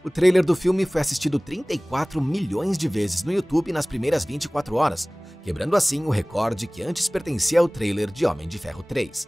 O trailer do filme foi assistido 34 milhões de vezes no YouTube nas primeiras 24 horas, quebrando assim o recorde que antes pertencia ao trailer de Homem de Ferro 3.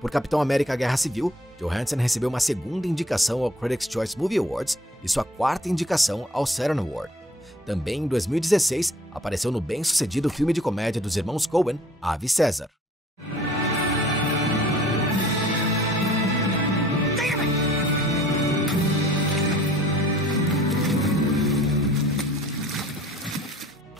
Por Capitão América Guerra Civil, Johansson recebeu uma segunda indicação ao Critics' Choice Movie Awards e sua quarta indicação ao Saturn Award. Também em 2016, apareceu no bem-sucedido filme de comédia dos irmãos Coen, Ave César.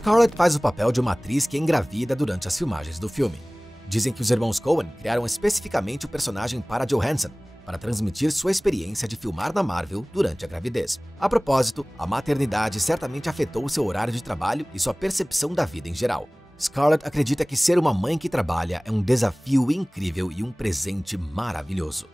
Scarlett faz o papel de uma atriz que é engravida durante as filmagens do filme. Dizem que os irmãos Coen criaram especificamente o personagem para Johansson, para transmitir sua experiência de filmar na Marvel durante a gravidez. A propósito, a maternidade certamente afetou seu horário de trabalho e sua percepção da vida em geral. Scarlett acredita que ser uma mãe que trabalha é um desafio incrível e um presente maravilhoso.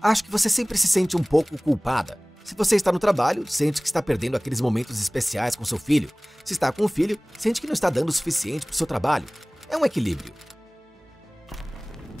Acho que você sempre se sente um pouco culpada se você está no trabalho, sente que está perdendo aqueles momentos especiais com seu filho. Se está com o filho, sente que não está dando o suficiente para o seu trabalho. É um equilíbrio.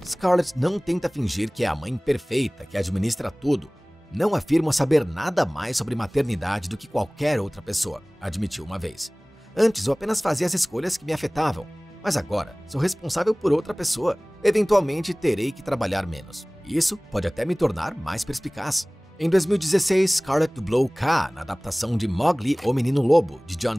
Scarlett não tenta fingir que é a mãe perfeita, que administra tudo. Não afirma saber nada mais sobre maternidade do que qualquer outra pessoa, admitiu uma vez. Antes eu apenas fazia as escolhas que me afetavam, mas agora sou responsável por outra pessoa. Eventualmente terei que trabalhar menos. Isso pode até me tornar mais perspicaz. Em 2016, Scarlett dublou K na adaptação de Mowgli, o Menino Lobo, de John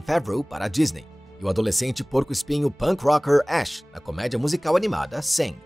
Favreau para a Disney, e o adolescente porco-espinho punk rocker Ash na comédia musical animada Sing.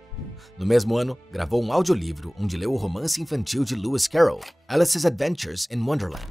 No mesmo ano, gravou um audiolivro onde leu o romance infantil de Lewis Carroll, Alice's Adventures in Wonderland.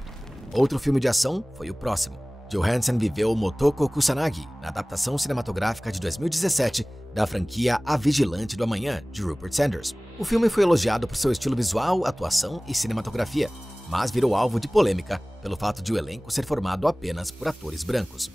Outro filme de ação foi o próximo. Johansson viveu Motoko Kusanagi na adaptação cinematográfica de 2017 da franquia A Vigilante do Amanhã, de Rupert Sanders. O filme foi elogiado por seu estilo visual, atuação e cinematografia, mas virou alvo de polêmica pelo fato de o elenco ser formado apenas por atores brancos.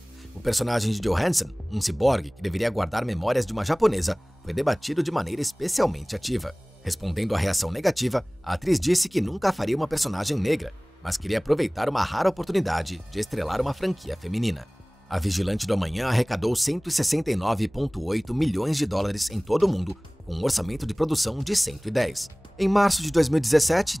O personagem de Johansson, um ciborgue que deveria guardar memórias de uma japonesa, foi debatido de maneira especialmente ativa. Respondendo à reação negativa, a atriz disse que nunca faria uma personagem negra mas queria aproveitar uma rara oportunidade de estrelar uma franquia feminina. A Vigilante do Amanhã arrecadou 169,8 milhões de dólares em todo o mundo, com um orçamento de produção de 110. Em março de 2017,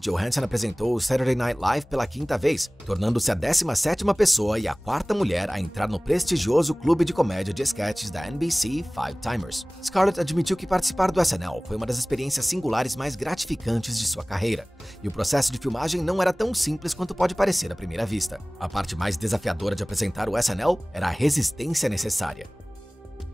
Johansson apresentou o Saturday Night Live pela quinta vez, tornando-se a 17ª pessoa e a quarta mulher a entrar no prestigioso clube de comédia de sketches da NBC Five Timers. Scarlett admitiu que participar do SNL foi uma das experiências singulares mais gratificantes de sua carreira, e o processo de filmagem não era tão simples quanto pode parecer à primeira vista. A parte mais desafiadora de apresentar o SNL era a resistência necessária.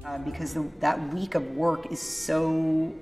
Uh, because the, that week of work is so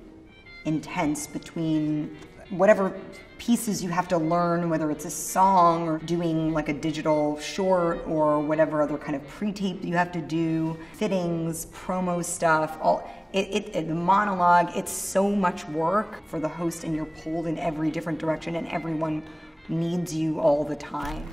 intense between whatever pieces you have to learn, whether it's a song or doing like a digital short or whatever other kind of pre-tape you have to do, fittings, promo stuff, all it, it, it, the monologue, it's so much work for the host and you're pulled in every different direction and everyone needs you all the time.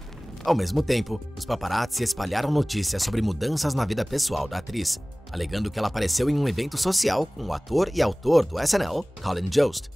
Ao mesmo tempo, os paparazzi espalharam notícias sobre mudanças na vida pessoal da atriz, alegando que ela apareceu em um evento social com o ator e autor do SNL, Colin Jost.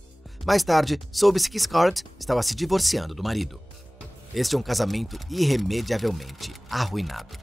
Mais tarde, soube-se que Scarlett estava se divorciando do marido. Este é um casamento irremediavelmente arruinado.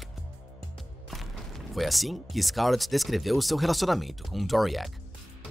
Foi assim que Scarlett descreveu seu relacionamento com Doriak.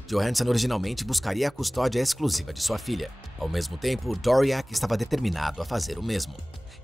Johansson originalmente buscaria a custódia exclusiva de sua filha. Ao mesmo tempo, Doriak estava determinado a fazer o mesmo.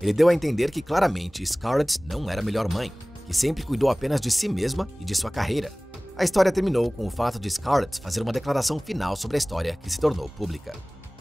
Ele deu a entender que claramente Scarlett não era a melhor mãe, que sempre cuidou apenas de si mesma e de sua carreira. A história terminou com o fato de Scarlett fazer uma declaração final sobre a história que se tornou pública.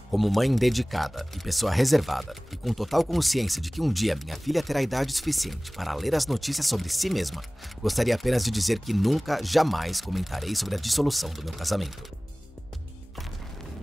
Como mãe dedicada e pessoa reservada, e com total consciência de que um dia minha filha terá idade suficiente para ler as notícias sobre si mesma, gostaria apenas de dizer que nunca, jamais comentarei sobre a dissolução do meu casamento.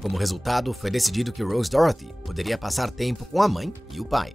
Como resultado, foi decidido que Rose Dorothy poderia passar tempo com a mãe e o pai.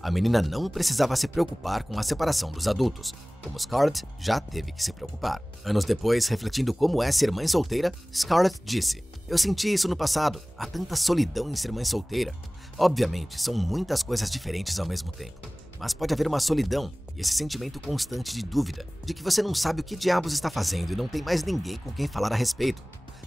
A menina não precisava se preocupar com a separação dos adultos, como Scarlett já teve que se preocupar. Anos depois, refletindo como é ser mãe solteira, Scarlett disse: Eu senti isso no passado, há tanta solidão em ser mãe solteira. Obviamente, são muitas coisas diferentes ao mesmo tempo, mas pode haver uma solidão e esse sentimento constante de dúvida, de que você não sabe o que diabos está fazendo e não tem mais ninguém com quem falar a respeito.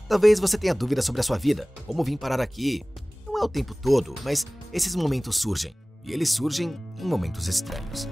Talvez você tenha dúvidas sobre a sua vida, como vim parar aqui. Não é o tempo todo, mas esses momentos surgem e eles surgem em momentos estranhos.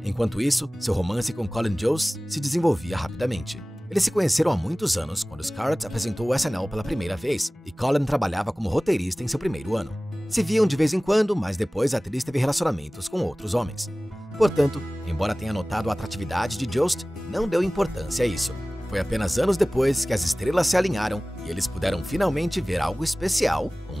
Enquanto isso, seu romance com Colin Jost se desenvolvia rapidamente. Eles se conheceram há muitos anos quando Scarlett apresentou o SNL pela primeira vez, e Colin trabalhava como roteirista em seu primeiro ano. Se viam de vez em quando, mas depois a atriz teve relacionamentos com outros homens. Portanto, embora tenha notado a atratividade de Jost, não deu importância a isso. Foi apenas anos depois que as estrelas se alinharam e eles puderam finalmente ver algo especial um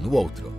no outro.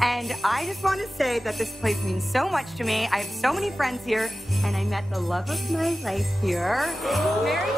And I just want to say that this place means so much to me. I have so many friends here, and I met the love of my life here. Merry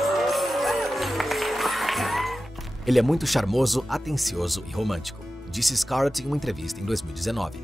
Ele é muito charmoso, atencioso e romântico, disse Scarlett em uma entrevista em 2019.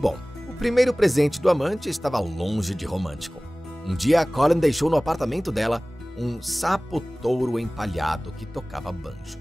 Bom, o primeiro presente do amante estava longe de romântico. Um dia, Colin deixou no apartamento dela um sapo touro empalhado que tocava banjo.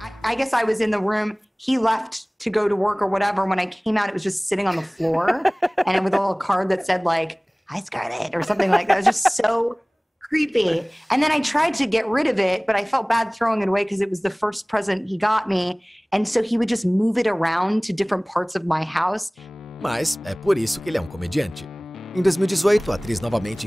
I, I guess I was in the room. He left to go to work or whatever. When I came out, it was just sitting on the floor and with a little card that said like "Hi Scarlett" or something like that. It was just so creepy. And then I tried to get rid of it, but I felt bad throwing it away because it was the first present he got me. And so he would just move it around to different parts of my house. Mas é por isso que ele é um comediante. Em 2018, a atriz novamente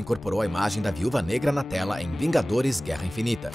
incorporou a imagem da viúva negra na tela em Vingadores Guerra Infinita.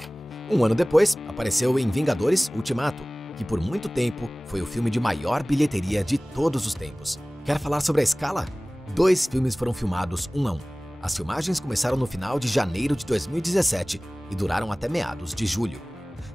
Um ano depois, apareceu em Vingadores Ultimato, que por muito tempo foi o filme de maior bilheteria de todos os tempos. Quer falar sobre a escala? Dois filmes foram filmados um a um. As filmagens começaram no final de janeiro de 2017 e duraram até meados de julho.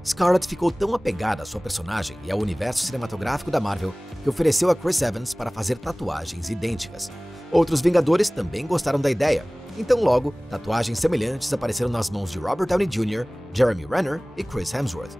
Scarlett ficou tão apegada à sua personagem e ao universo cinematográfico da Marvel que ofereceu a Chris Evans para fazer tatuagens idênticas. Outros Vingadores também gostaram da ideia então, logo, tatuagens semelhantes apareceram nas mãos de Robert Downey Jr., Jeremy Renner e Chris Hemsworth.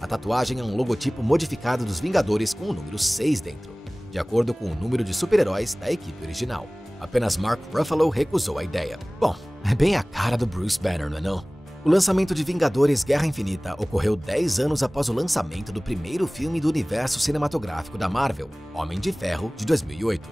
A tatuagem é um logotipo modificado dos Vingadores com o número 6 dentro, de acordo com o número de super-heróis da equipe original. Apenas Mark Ruffalo recusou a ideia. Bom, é bem a cara do Bruce Banner, não é não? O lançamento de Vingadores Guerra Infinita ocorreu 10 anos após o lançamento do primeiro filme do universo cinematográfico da Marvel, Homem de Ferro, de 2008.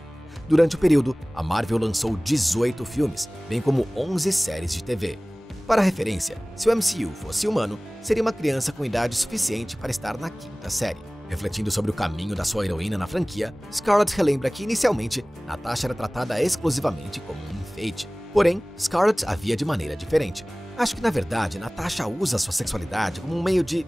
Durante o período, a Marvel lançou 18 filmes, bem como 11 séries de TV. Para referência, se o MCU fosse humano, seria uma criança com idade suficiente para estar na quinta série. Refletindo sobre o caminho da sua heroína na franquia, Scarlett relembra que inicialmente Natasha era tratada exclusivamente como um enfeite. Porém, Scarlett a via de maneira diferente. Acho que na verdade Natasha usa sua sexualidade como um meio de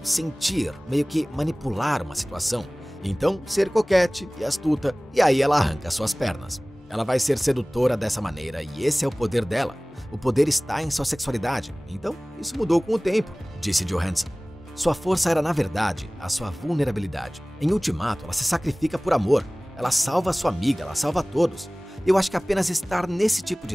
sentir, meio que manipular uma situação, então, ser coquete e astuta, e aí ela arranca suas pernas. Ela vai ser sedutora dessa maneira e esse é o poder dela. O poder está em sua sexualidade. Então, isso mudou com o tempo, disse Johansson. Sua força era, na verdade, a sua vulnerabilidade. Em Ultimato, ela se sacrifica por amor. Ela salva sua amiga, ela salva todos. Eu acho que apenas estar nesse tipo de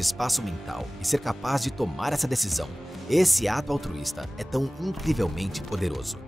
espaço mental e ser capaz de tomar essa decisão, esse ato altruísta, é tão incrivelmente poderoso.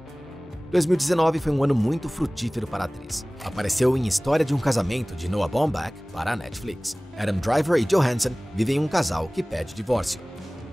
2019 foi um ano muito frutífero para a atriz. Apareceu em História de um Casamento de Noah Baumbach para a Netflix. Adam Driver e Johansson vivem um casal que pede divórcio.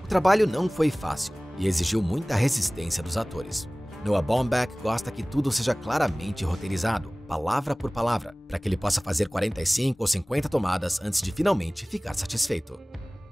O trabalho não foi fácil e exigiu muita resistência dos atores. Noah Baumbach gosta que tudo seja claramente roteirizado, palavra por palavra, para que ele possa fazer 45 ou 50 tomadas antes de finalmente ficar satisfeito.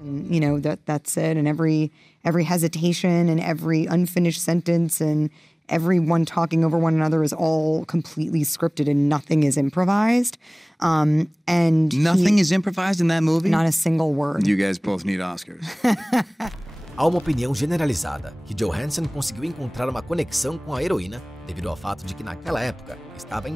You know that that's it, and every every hesitation and every unfinished sentence and everyone talking over one another is all completely scripted and nothing is improvised. Um, and nothing he, is improvised in that movie. Not a single word. You guys both need Oscars. Há uma opinião generalizada que Johansson conseguiu encontrar uma conexão com a heroína devido ao fato de que naquela época estava em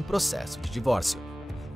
processo de divórcio.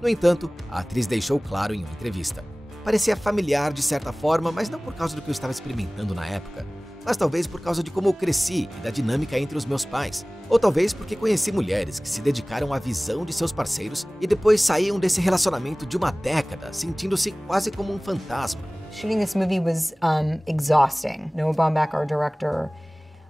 No entanto, a atriz deixou claro em uma entrevista: parecia familiar de certa forma, mas não por causa do que eu estava experimentando na época, mas talvez por causa de como eu cresci e da dinâmica entre os meus pais, ou talvez porque conheci mulheres que se dedicaram à visão de seus parceiros e depois saíam desse relacionamento de uma década, sentindo-se quase como um fantasma. Shooting this movie was um, exhausting. Noah Baumbach, our director,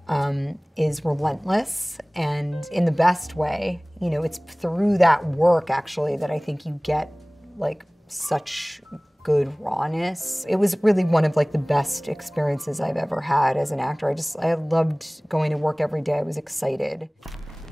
um, is relentless and in the best way. You know, it's through that work actually that I think you get like such good rawness. It was really one of like the best experiences I've ever had as an actor. I just I loved going to work every day. I was excited.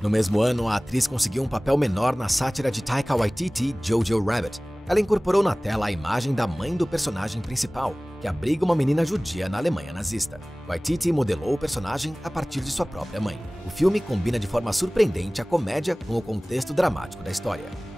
No mesmo ano, a atriz conseguiu um papel menor na sátira de Taika Waititi, Jojo Rabbit. Ela incorporou na tela a imagem da mãe do personagem principal, que abriga uma menina judia na Alemanha nazista. Waititi modelou o personagem a partir de sua própria mãe. O filme combina de forma surpreendente a comédia com o contexto dramático da história.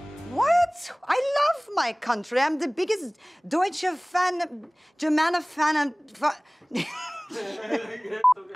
What? I love my country. I'm the biggest Deutsche fan, German fan.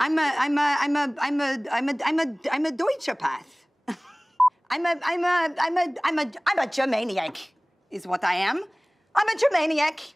I'm a, I'm a, I'm a, I'm a, I'm a, I'm a, I'm a Deutsche path. I'm a, I'm a, I'm a, I'm a, I'm a Germaniac, is what I am. I'm a Germaniac.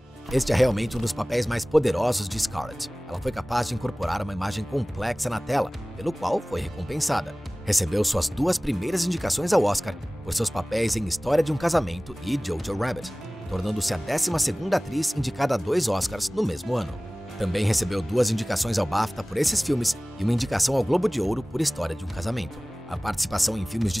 Este é realmente um dos papéis mais poderosos de Scarlett. Ela foi capaz de incorporar uma imagem complexa na tela, pelo qual foi recompensada. Recebeu suas duas primeiras indicações ao Oscar por seus papéis em História de um Casamento e Jojo Rabbit, tornando-se a 12ª atriz indicada a dois Oscars no mesmo ano. Também recebeu duas indicações ao BAFTA por esses filmes e uma indicação ao Globo de Ouro por História de um Casamento. A participação em filmes de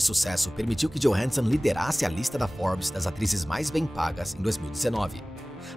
sucesso permitiu que Johansson liderasse a lista da Forbes das atrizes mais bem pagas em 2019.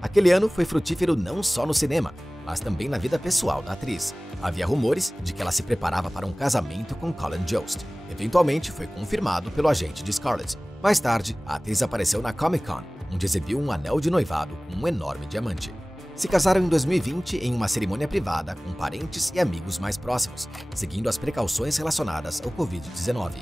Aquele ano foi frutífero não só no cinema, mas também na vida pessoal da atriz. Havia rumores de que ela se preparava para um casamento com Colin Jost. Eventualmente foi confirmado pelo agente de Scarlett. Mais tarde, a atriz apareceu na Comic Con, onde exibiu um anel de noivado com um enorme diamante. Se casaram em 2020 em uma cerimônia privada com parentes e amigos mais próximos, seguindo as precauções relacionadas ao Covid-19.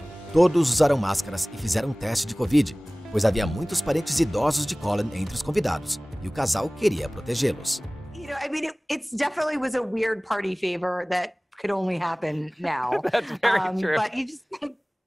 Todos usaram máscaras e fizeram teste de Covid, pois havia muitos parentes idosos de Colin entre os convidados, e o casal queria protegê-los. you know, I mean, it it's definitely was a weird party favor that could only happen now. That's very um, true. But you just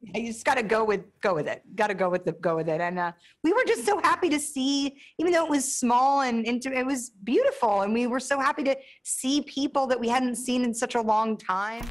you just got to go with go with it. Got to go with the go with it. And uh, we were just so happy to see, even though it was small and into, it was beautiful, and we were so happy to see people that we hadn't seen in such a long time.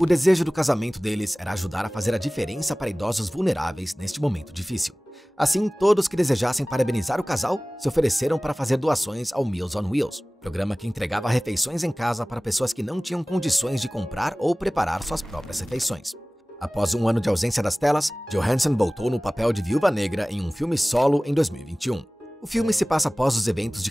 O desejo do casamento deles era ajudar a fazer a diferença para idosos vulneráveis neste momento difícil. Assim, todos que desejassem parabenizar o casal se ofereceram para fazer doações ao Meals on Wheels, programa que entregava refeições em casa para pessoas que não tinham condições de comprar ou preparar suas próprias refeições. Após um ano de ausência das telas, Johansson voltou no papel de Viúva Negra em um filme solo em 2021. O filme se passa após os eventos de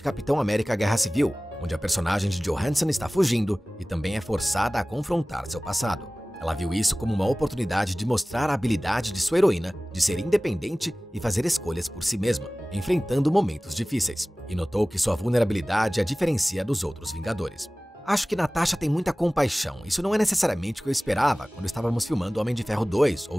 Capitão América Guerra Civil, onde a personagem de Johansson está fugindo e também é forçada a confrontar seu passado. Ela viu isso como uma oportunidade de mostrar a habilidade de sua heroína de ser independente e fazer escolhas por si mesma, enfrentando momentos difíceis, e notou que sua vulnerabilidade a diferencia dos outros Vingadores. Acho que Natasha tem muita compaixão. Isso não é necessariamente o que eu esperava quando estávamos filmando Homem de Ferro 2 ou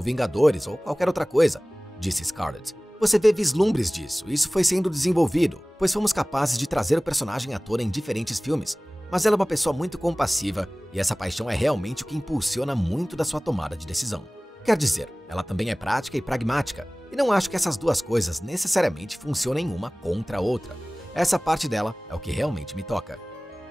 Vingadores ou qualquer outra coisa, disse Scarlett. Você vê vislumbres disso, isso foi sendo desenvolvido, pois fomos capazes de trazer o personagem à tona em diferentes filmes. Mas ela é uma pessoa muito compassiva e essa paixão é realmente o que impulsiona muito da sua tomada de decisão. Quer dizer, ela também é prática e pragmática, e não acho que essas duas coisas necessariamente funcionem uma contra a outra. Essa parte dela é o que realmente me toca.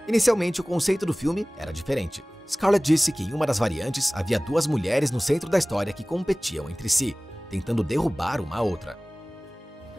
Inicialmente, o conceito do filme era diferente. Scarlett disse que em uma das variantes havia duas mulheres no centro da história que competiam entre si, tentando derrubar uma a outra.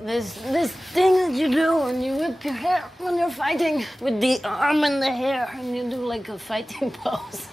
This this thing that you do when you whip your hair when you're fighting with the arm and the hair and you do like a fighting pose.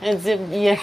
It's a yeah,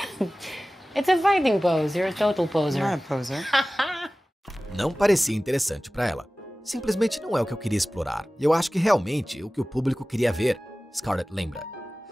it's a fighting pose. You're a total poser. Not a poser. não parecia interessante para ela. Simplesmente não é o que eu queria explorar. E eu acho que realmente o que o público queria ver, Scarlett lembra.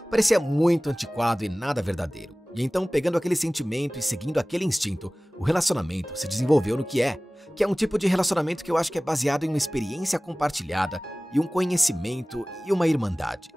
Parecia muito antiquado e nada verdadeiro. E então, pegando aquele sentimento e seguindo aquele instinto, o relacionamento se desenvolveu no que é, que é um tipo de relacionamento que eu acho que é baseado em uma experiência compartilhada e um conhecimento e uma irmandade.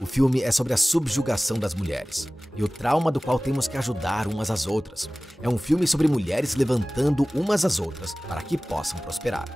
O filme é sobre a subjugação das mulheres e o trauma do qual temos que ajudar umas às outras. É um filme sobre mulheres levantando umas às outras para que possam prosperar.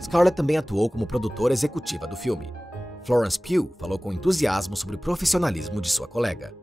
Scarlett também atuou como produtora executiva do filme. Florence Pugh falou com entusiasmo sobre o profissionalismo de sua colega.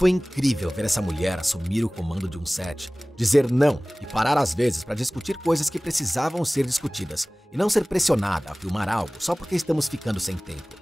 Foi incrível ver essa mulher assumir o comando de um set, dizer não e parar às vezes para discutir coisas que precisavam ser discutidas e não ser pressionada a filmar algo só porque estamos ficando sem tempo.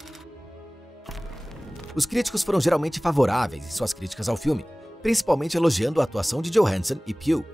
Os críticos foram geralmente favoráveis em suas críticas ao filme, principalmente elogiando a atuação de Johansson e Pugh.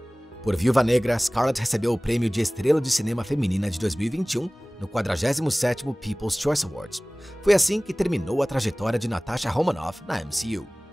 Por Viúva Negra, Scarlett recebeu o prêmio de Estrela de Cinema Feminina de 2021 no 47º People's Choice Awards. Foi assim que terminou a trajetória de Natasha Romanoff na MCU.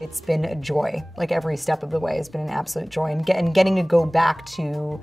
It's been a joy. Like every step of the way has been an absolute joy. And, get, and getting to go back to,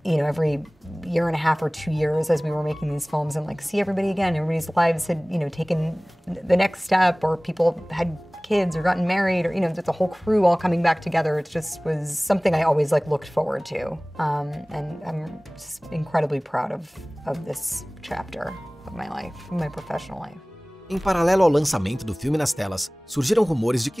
you know, every year and a half or two years as we were making these films and like see everybody again. Everybody's lives had, you know, taken the next step or people had kids or gotten married or, you know, the whole crew all coming back together. It just was something I always like looked forward to. Um, and I'm incredibly proud of, of this chapter of my life, my professional life. Em paralelo ao lançamento do filme nas telas, surgiram rumores de que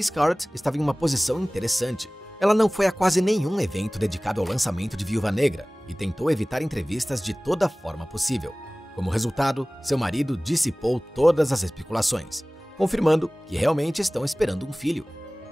Scarlett estava em uma posição interessante. Ela não foi a quase nenhum evento dedicado ao lançamento de Viúva Negra e tentou evitar entrevistas de toda forma possível. Como resultado, seu marido dissipou todas as especulações, confirmando que realmente estão esperando um filho.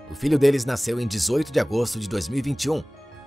O filho deles nasceu em 18 de agosto de 2021.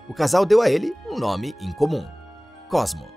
O casal deu a ele um nome incomum: Cosmo.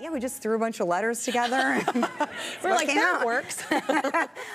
Yeah, we just threw a bunch of letters together. We're like, that out. works.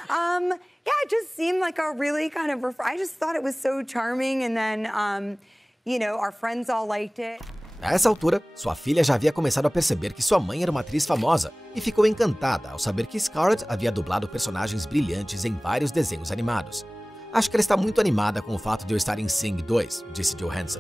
um, yeah, it just seemed like a really kind of, I just thought it was so charming. And then, um, you know, our friends all liked it. A essa altura, sua filha já havia começado a perceber que sua mãe era uma atriz famosa e ficou encantada ao saber que Scarlett havia dublado personagens brilhantes em vários desenhos animados. Acho que ela está muito animada com o fato de eu estar em Sing 2, disse Johansson,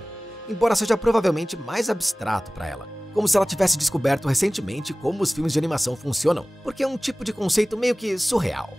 embora seja provavelmente mais abstrato para ela como se ela tivesse descoberto recentemente como os filmes de animação funcionam, porque é um tipo de conceito meio que surreal.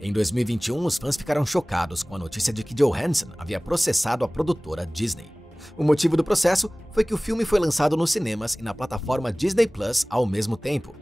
Em 2021, os fãs ficaram chocados com a notícia de que Johansson havia processado a produtora Disney. O motivo do processo foi que o filme foi lançado nos cinemas e na plataforma Disney Plus ao mesmo tempo.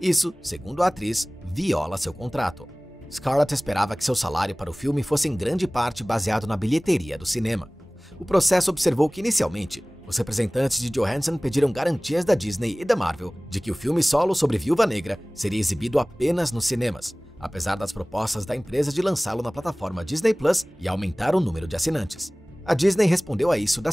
Isso, segundo a atriz, viola seu contrato. Scarlett esperava que seu salário para o filme fosse em grande parte baseado na bilheteria do cinema. O processo observou que, inicialmente, os representantes de Johansson pediram garantias da Disney e da Marvel de que o filme solo sobre Viúva Negra seria exibido apenas nos cinemas, apesar das propostas da empresa de lançá-lo na plataforma Disney Plus e aumentar o número de assinantes. A Disney respondeu a isso da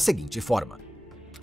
seguinte forma: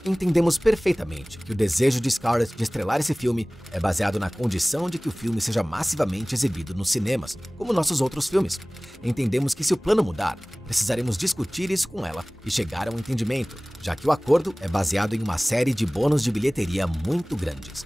entendemos perfeitamente que o desejo de Scarlett de estrelar esse filme é baseado na condição de que o filme seja massivamente exibido nos cinemas, como nossos outros filmes. Entendemos que se o plano mudar, precisaremos discutir isso com ela e chegar a um entendimento, já que o acordo é baseado em uma série de bônus de bilheteria muito grandes.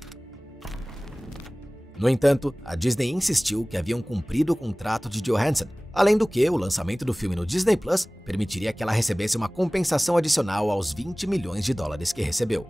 No entanto, a Disney insistiu que haviam cumprido o contrato de Johansson, além do que o lançamento do filme no Disney Plus permitiria que ela recebesse uma compensação adicional aos 20 milhões de dólares que recebeu.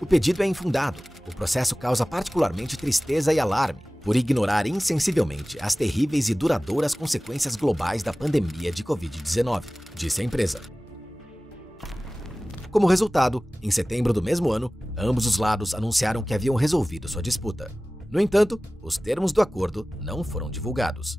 O pedido é infundado. O processo causa particularmente tristeza e alarme por ignorar insensivelmente as terríveis e duradouras consequências globais da pandemia de Covid-19, disse a empresa. Como resultado, em setembro do mesmo ano, ambos os lados anunciaram que haviam resolvido sua disputa. No entanto, os termos do acordo não foram divulgados.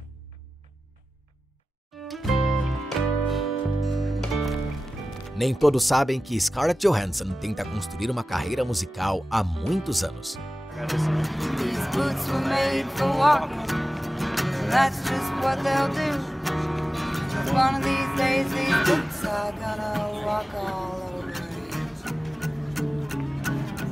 Nem todos sabem que Scarlett Johansson tenta construir uma carreira musical há muitos anos.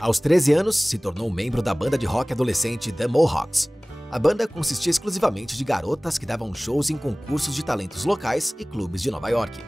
Aos 13 anos, se tornou membro da banda de rock adolescente The Mohawks. A banda consistia exclusivamente de garotas que davam shows em concursos de talentos locais e clubes de Nova York.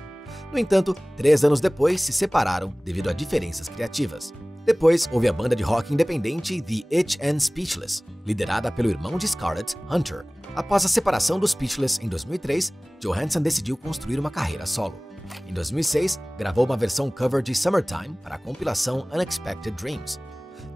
No entanto, três anos depois se separaram devido a diferenças criativas. Depois, houve a banda de rock independente The Itch and Speechless, liderada pelo irmão de Scarlett, Hunter. Após a separação dos Speechless em 2003, Johansson decidiu construir uma carreira solo. Em 2006, gravou uma versão cover de Summertime para a compilação Unexpected Dreams.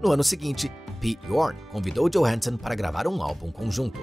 No ano seguinte, Pete Yorn convidou Johansson para gravar um álbum conjunto.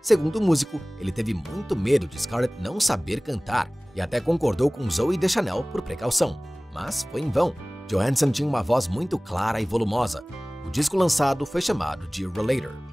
Segundo o músico, ele teve muito medo de Scarlett não saber cantar e até concordou com Zoe Deschanel por precaução, mas foi em vão. Johansson tinha uma voz muito clara e volumosa. O disco lançado foi chamado de Relator.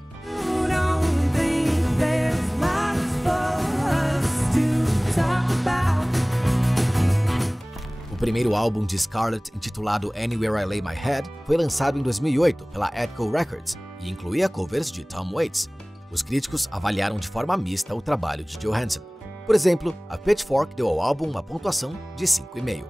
Primeiro álbum de Scarlett, intitulado Anywhere I Lay My Head, foi lançado em 2008 pela Atco Records e incluía covers de Tom Waits. Os críticos avaliaram de forma mista o trabalho de Johansson. Por exemplo, a Pitchfork deu ao álbum uma pontuação de 5,5.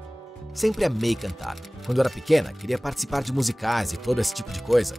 Sempre amei cantar. Quando era pequena, queria participar de musicais e todo esse tipo de coisa.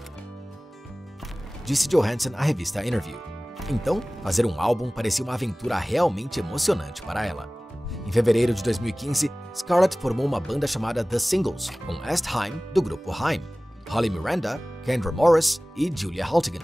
Disse Johansson à revista Interview. Então, fazer um álbum parecia uma aventura realmente emocionante para ela. Em fevereiro de 2015, Scarlett formou uma banda chamada The Singles, com Est Haim, do grupo Haim, Holly Miranda, Kendra Morris e Julia Haltigan.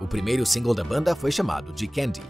O primeiro single da banda foi chamado de Candy.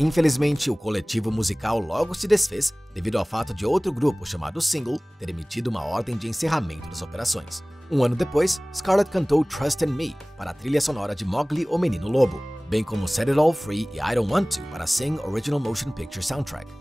Infelizmente, o coletivo musical logo se desfez devido ao fato de outro grupo chamado Single ter emitido uma ordem de encerramento das operações. Um ano depois, Scarlett cantou Trust in Me para a trilha sonora de Mowgli, o Menino Lobo, bem como Set It All Free e I Don't Want To para Sing Original Motion Picture Soundtrack.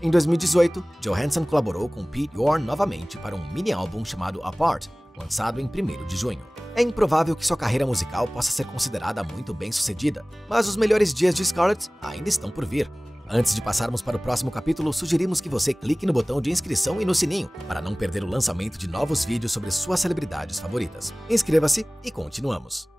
Em 2018, Johansson colaborou com Pete Yorn novamente para um mini-álbum chamado Apart, lançado em 1 de junho. É improvável que sua carreira musical possa ser considerada muito bem sucedida, mas os melhores dias de Scarlett ainda estão por vir. Antes de passarmos para o próximo capítulo, sugerimos que você clique no botão de inscrição e no sininho para não perder o lançamento de novos vídeos sobre suas celebridades favoritas. Inscreva-se e continuamos.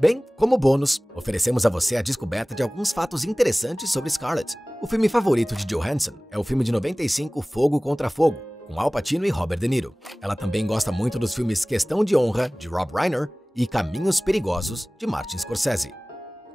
Bem, como bônus, oferecemos a você a descoberta de alguns fatos interessantes sobre Scarlett. O filme favorito de Johansson é o filme de 95 Fogo contra Fogo, com Al Pacino e Robert De Niro. Ela também gosta muito dos filmes Questão de Honra, de Rob Reiner, e Caminhos Perigosos, de Martin Scorsese.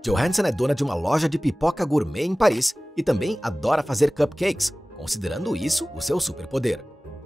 Johansson é dona de uma loja de pipoca gourmet em Paris e também adora fazer cupcakes, considerando isso o seu superpoder.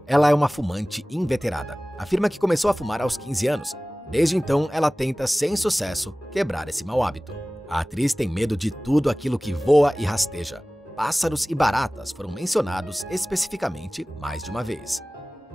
Ela é uma fumante inveterada. Afirma que começou a fumar aos 15 anos Desde então, ela tenta, sem sucesso, quebrar esse mau hábito. A atriz tem medo de tudo aquilo que voa e rasteja. Pássaros e baratas foram mencionados especificamente mais de uma vez.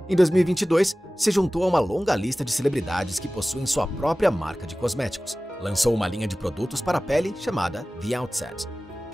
Em 2022, se juntou a uma longa lista de celebridades que possuem sua própria marca de cosméticos. Lançou uma linha de produtos para a pele chamada The Outset.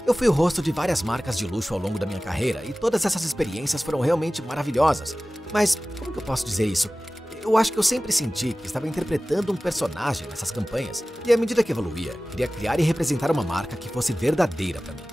Eu fui o rosto de várias marcas de luxo ao longo da minha carreira e todas essas experiências foram realmente maravilhosas. Mas como que eu posso dizer isso? Eu acho que eu sempre senti que estava interpretando um personagem nessas campanhas, e à medida que evoluía, queria criar e representar uma marca que fosse verdadeira para mim.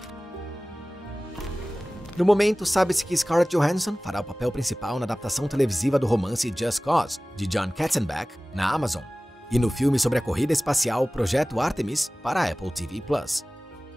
No momento, sabe-se que Scarlett Johansson fará o papel principal na adaptação televisiva do romance Just Cause, de John Katzenbach, na Amazon, e no filme sobre a corrida espacial Projeto Artemis para a Apple TV+.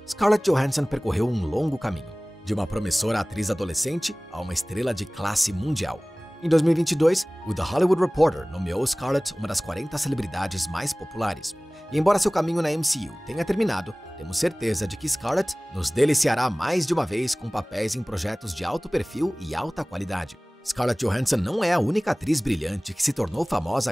Scarlett Johansson percorreu um longo caminho, de uma promissora atriz adolescente a uma estrela de classe mundial. Em 2022, o The Hollywood Reporter nomeou Scarlett uma das 40 celebridades mais populares. E embora seu caminho na MCU tenha terminado, temos certeza de que Scarlett nos deliciará mais de uma vez com papéis em projetos de alto perfil e alta qualidade. Scarlett Johansson não é a única atriz brilhante que se tornou famosa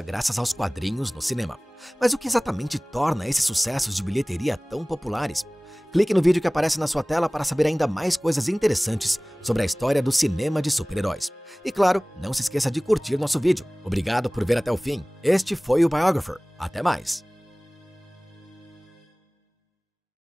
graças aos quadrinhos no cinema. Mas o que exatamente torna esses sucessos de bilheteria tão populares? Clique no vídeo que aparece na sua tela para saber ainda mais coisas interessantes sobre a história do cinema de super-heróis. E claro, não se esqueça de curtir nosso vídeo. Obrigado por ver até o fim. Este foi o Biographer. Até mais!